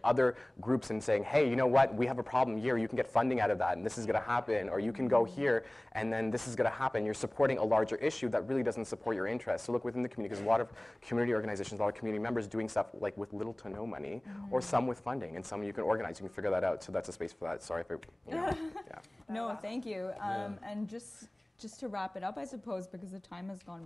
other groups and saying, hey, you know what? We have a problem here. You can get funding out of that, and this is going to happen, or you can go here, and then this is going to happen. You're supporting a larger issue that really doesn't support your interests. So look within the community, because a lot of community organizations, a lot of community members doing stuff like with little to no money, or some with funding, and some you can organize. You can figure that out. So that's a space for that. Sorry if it, you know, yeah. No, thank you. Um, And just just to wrap it up, I suppose, because the time has gone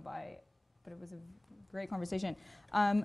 by, but it was a great conversation. Um,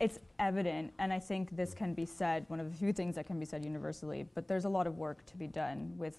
it's evident, and I think this can be said, one of the few things that can be said universally, but there's a lot of work to be done with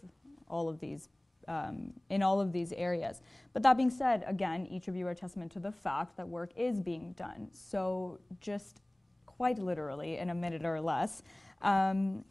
all of these, um, in all of these areas. But that being said, again, each of you are testament to the fact that work is being done. So just quite literally, in a minute or less, um,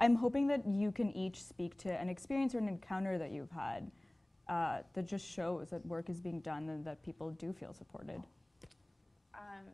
I'm hoping that you can each speak to an experience or an encounter that you've had uh, that just shows that work is being done and that people do feel supported. Um,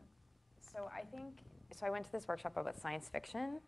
so I think so. I went to this workshop about science fiction,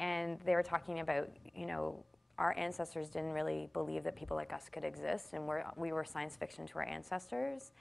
and they were talking about you know our ancestors didn't really believe that people like us could exist, and we're, we were science fiction to our ancestors.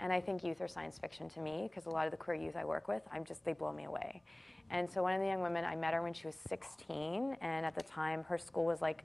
And I think youth are science fiction to me because a lot of the queer youth I work with, I'm just they blow me away. And so one of the young women, I met her when she was 16, and at the time her school was like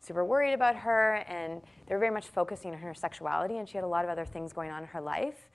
super worried about her, and they were very much focusing on her sexuality, and she had a lot of other things going on in her life.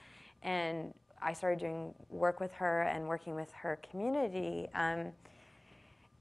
And I started doing work with her and working with her community. Um,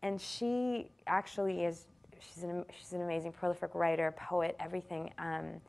and she actually is she's an, she's an amazing prolific writer poet everything um,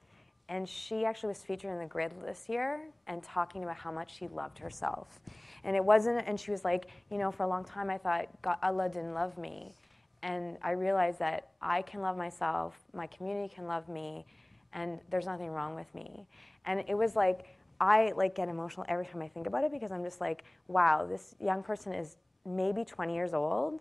and she actually was featured in the grid this year and talking about how much she loved herself. And it wasn't and she was like you know for a long time i thought God, allah didn't love me. And i realized that i can love myself my community can love me and there's nothing wrong with me. And it was like i like get emotional every time i think about it because i'm just like wow this young person is maybe 20 years old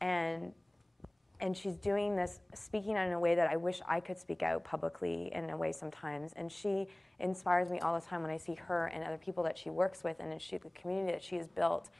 and and she's doing this speaking out in a way that i wish i could speak out publicly in a way sometimes. And she inspires me all the time when i see her and other people that she works with and she, the community that she has built.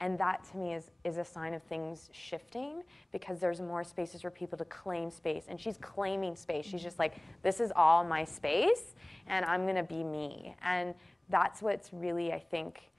And that to me is, is a sign of things shifting because there's more spaces for people to claim space. And she's claiming space. She's just like this is all my space and i'm going to be me. And that's what's really i think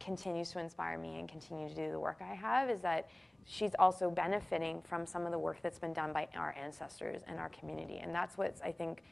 continues to inspire me and continue to do the work I have is that she's also benefiting from some of the work that's been done by our ancestors and our community. And that's what I think,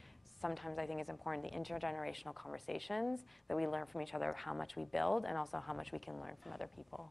sometimes I think is important the intergenerational conversations that we learn from each other, how much we build, and also how much we can learn from other people.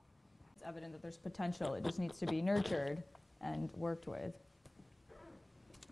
It's evident that there's potential. It just needs to be nurtured and worked with.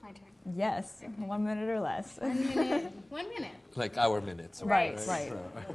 My turn. Yes, one minute or less. One minute. One minute. Like our minutes. Right, right.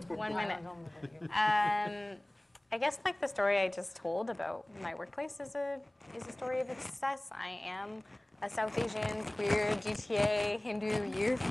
One minute. Um, I guess like the story I just told about my workplace is a is a story of success. I am a South Asian queer GTA Hindu youth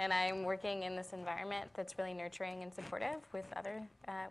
and I'm working in this environment that's really nurturing and supportive with other uh,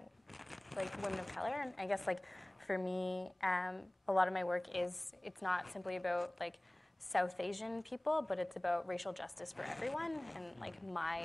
like women of color. And I guess like for me, um, a lot of my work is it's not simply about like South Asian people, but it's about racial justice for everyone. And like my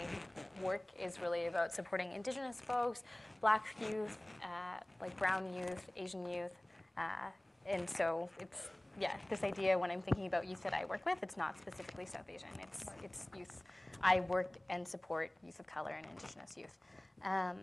work is really about supporting Indigenous folks, Black youth, uh, like Brown youth, Asian youth, uh, and so it's yeah this idea when I'm thinking about youth that I work with, it's not specifically South Asian. It's it's youth. I work and support youth of color and Indigenous youth, um,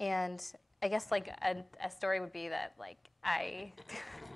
and I guess like a, a, story would be that like I,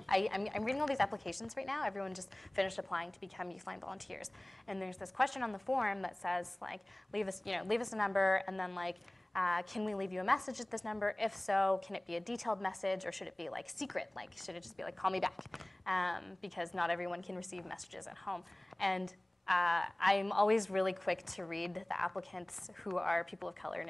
I I'm, I'm, reading all these applications right now. Everyone just finished applying to become Youthline volunteers, and there's this question on the form that says like leave us you know leave us a number and then like. Uh, can we leave you a message at this number? If so, can it be a detailed message or should it be like secret? Like, should it just be like, call me back? Um, because not everyone can receive messages at home. And uh, I'm always really quick to read the applicants who are people of color and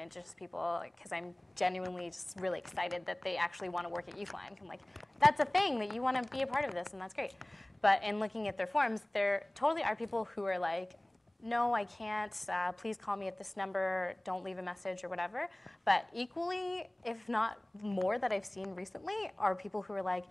indigenous people because I'm genuinely just really excited that they actually want to work at Youthline. I'm like, that's a thing that you want to be a part of this, and that's great. But in looking at their forms, there totally are people who are like, no, I can't. Uh, please call me at this number. Don't leave a message or whatever. But equally, if not more, that I've seen recently are people who are like,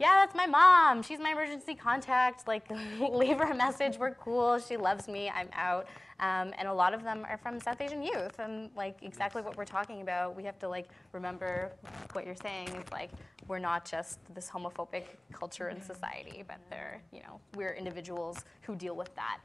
yeah, that's my mom. She's my emergency contact. Like, leave her a message. We're cool. She loves me. I'm out. Um, and a lot of them are from South Asian youth, and like exactly what we're talking about. We have to like remember what you're saying is like we're not just this homophobic culture in society, but they're you know we're individuals who deal with that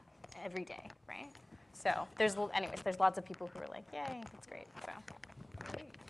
every day, right? So there's anyways, there's lots of people who are like, yay, that's great. So. Great.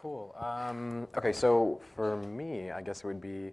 Cool. Um, okay, so for me, I guess it would be,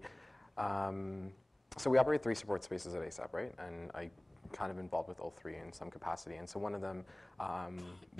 um, so we operate three support spaces at ASAP, right? And I kind of involved with all three in some capacity. And so one of them um,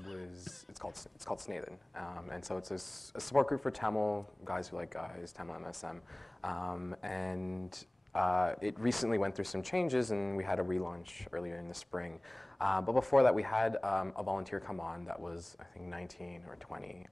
was it's called it's called Snathan, um, and so it's a, a, support group for Tamil guys who like guys, Tamil MSM, um, and uh, it recently went through some changes, and we had a relaunch earlier in the spring. Uh, but before that, we had um, a volunteer come on that was I think 19 or 20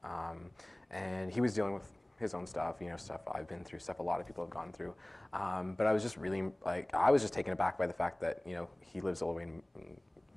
and he was dealing with his own stuff, you know, stuff I've been through, stuff a lot of people have gone through. Um, but I was just really like, I was just taken aback by the fact that you know he lives all the way in,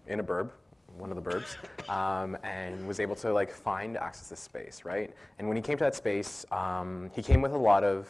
in a burb, one of the burbs, um, and was able to like find access to space, right? And when he came to that space, um, he came with a lot of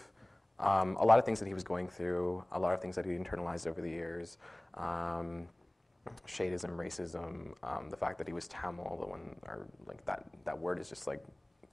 um, a lot of things that he was going through, a lot of things that he internalized over the years. Um, shadeism, racism, um, the fact that he was Tamil, the one, or like that, that word is just like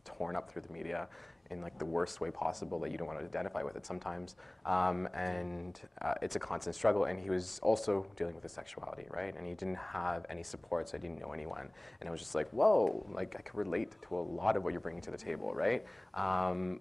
torn up through the media in like the worst way possible that you don't want to identify with it sometimes. Um, and uh, it's a constant struggle. And he was also dealing with his sexuality, right? And he didn't have any support, so I didn't know anyone. And I was just like, whoa, like I could relate to a lot of what you're bringing to the table, right? Um,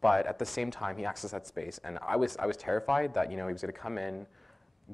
but at the same time, he accessed that space, and I was I was terrified that you know he was going to come in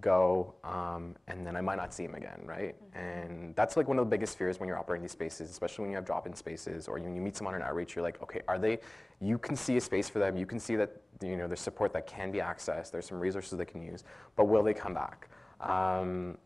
go, um, and then I might not see him again, right? Mm-hmm. And that's like one of the biggest fears when you're operating these spaces, especially when you have drop-in spaces or when you meet someone in outreach, you're like, okay, are they, you can see a space for them, you can see that, you know, there's support that can be accessed, there's some resources they can use, but will they come back? Um,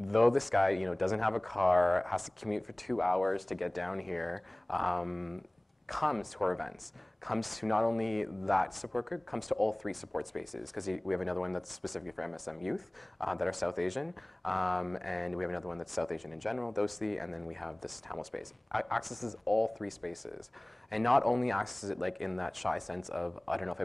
though this guy, you know, doesn't have a car, has to commute for two hours to get down here, um, comes to our events comes to not only that support group, comes to all three support spaces because we have another one that's specifically for MSM youth uh, that are South Asian, um, and we have another one that's South Asian in general, those three, and then we have this Tamil space. accesses all three spaces and not only access it like in that shy sense of I don't know if I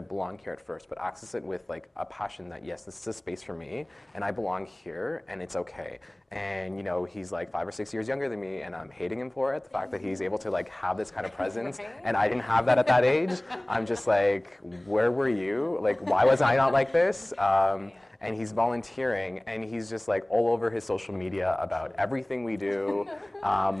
belong here at first, but access it with like a passion that yes, this is a space for me, and I belong here, and it's okay. And you know, he's like five or six years younger than me, and I'm hating him for it. The fact that he's able to like have this kind of presence, and I didn't have that at that age. I'm just like, where were you? Like, why was I not like this? Um, and he's volunteering and he's just like all over his social media about everything we do um,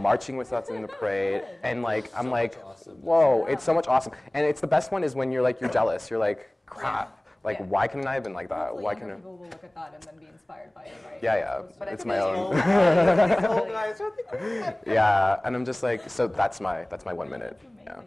marching with us in the parade and like i'm like whoa it's so much awesome and it's the best one is when you're like you're jealous you're like crap like yeah. why couldn't I have been like that? Hopefully why couldn't people will look at that and then be inspired by it, right? Yeah, yeah. But it's my own. yeah, and I'm just like, so that's my that's my one minute. Yeah.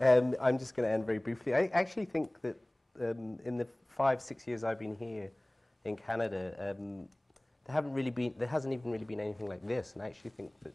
Um, I'm just going to end very briefly. I actually think that um, in the five, six years I've been here in Canada, um, there haven't really been, there hasn't even really been anything like this. And I actually think that,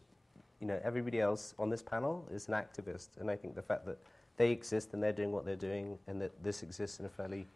you know, everybody else on this panel is an activist. And I think the fact that they exist and they're doing what they're doing and that this exists in a fairly,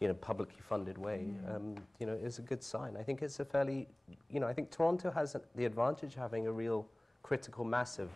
you know, publicly funded way, um, you know, is a good sign. I think it's a fairly, you know, I think Toronto has a, the advantage of having a real critical mass of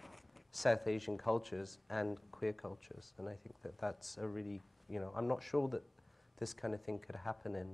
South Asian cultures and queer cultures, and I think that that's a really, you know, I'm not sure that this kind of thing could happen in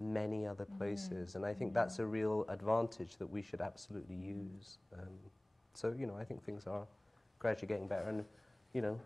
many other places, and I think that's a real advantage that we should absolutely use. Um, so, you know, I think things are gradually getting better, and you know,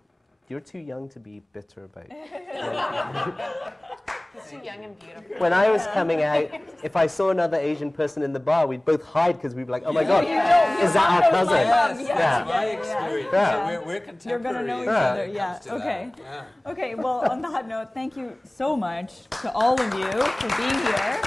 you're too young to be bitter about. He's too young and beautiful. when I was coming out, if I saw another Asian person in the bar, we'd both hide because we'd be like, "Oh my God, is that our cousin?" Yes, Yeah. that's my Yeah. experience. Yeah. We're, we're You're gonna know each Yeah. other. it Yeah. Okay. Yeah. Okay. Well, on that note, thank you so much to all of you for being here.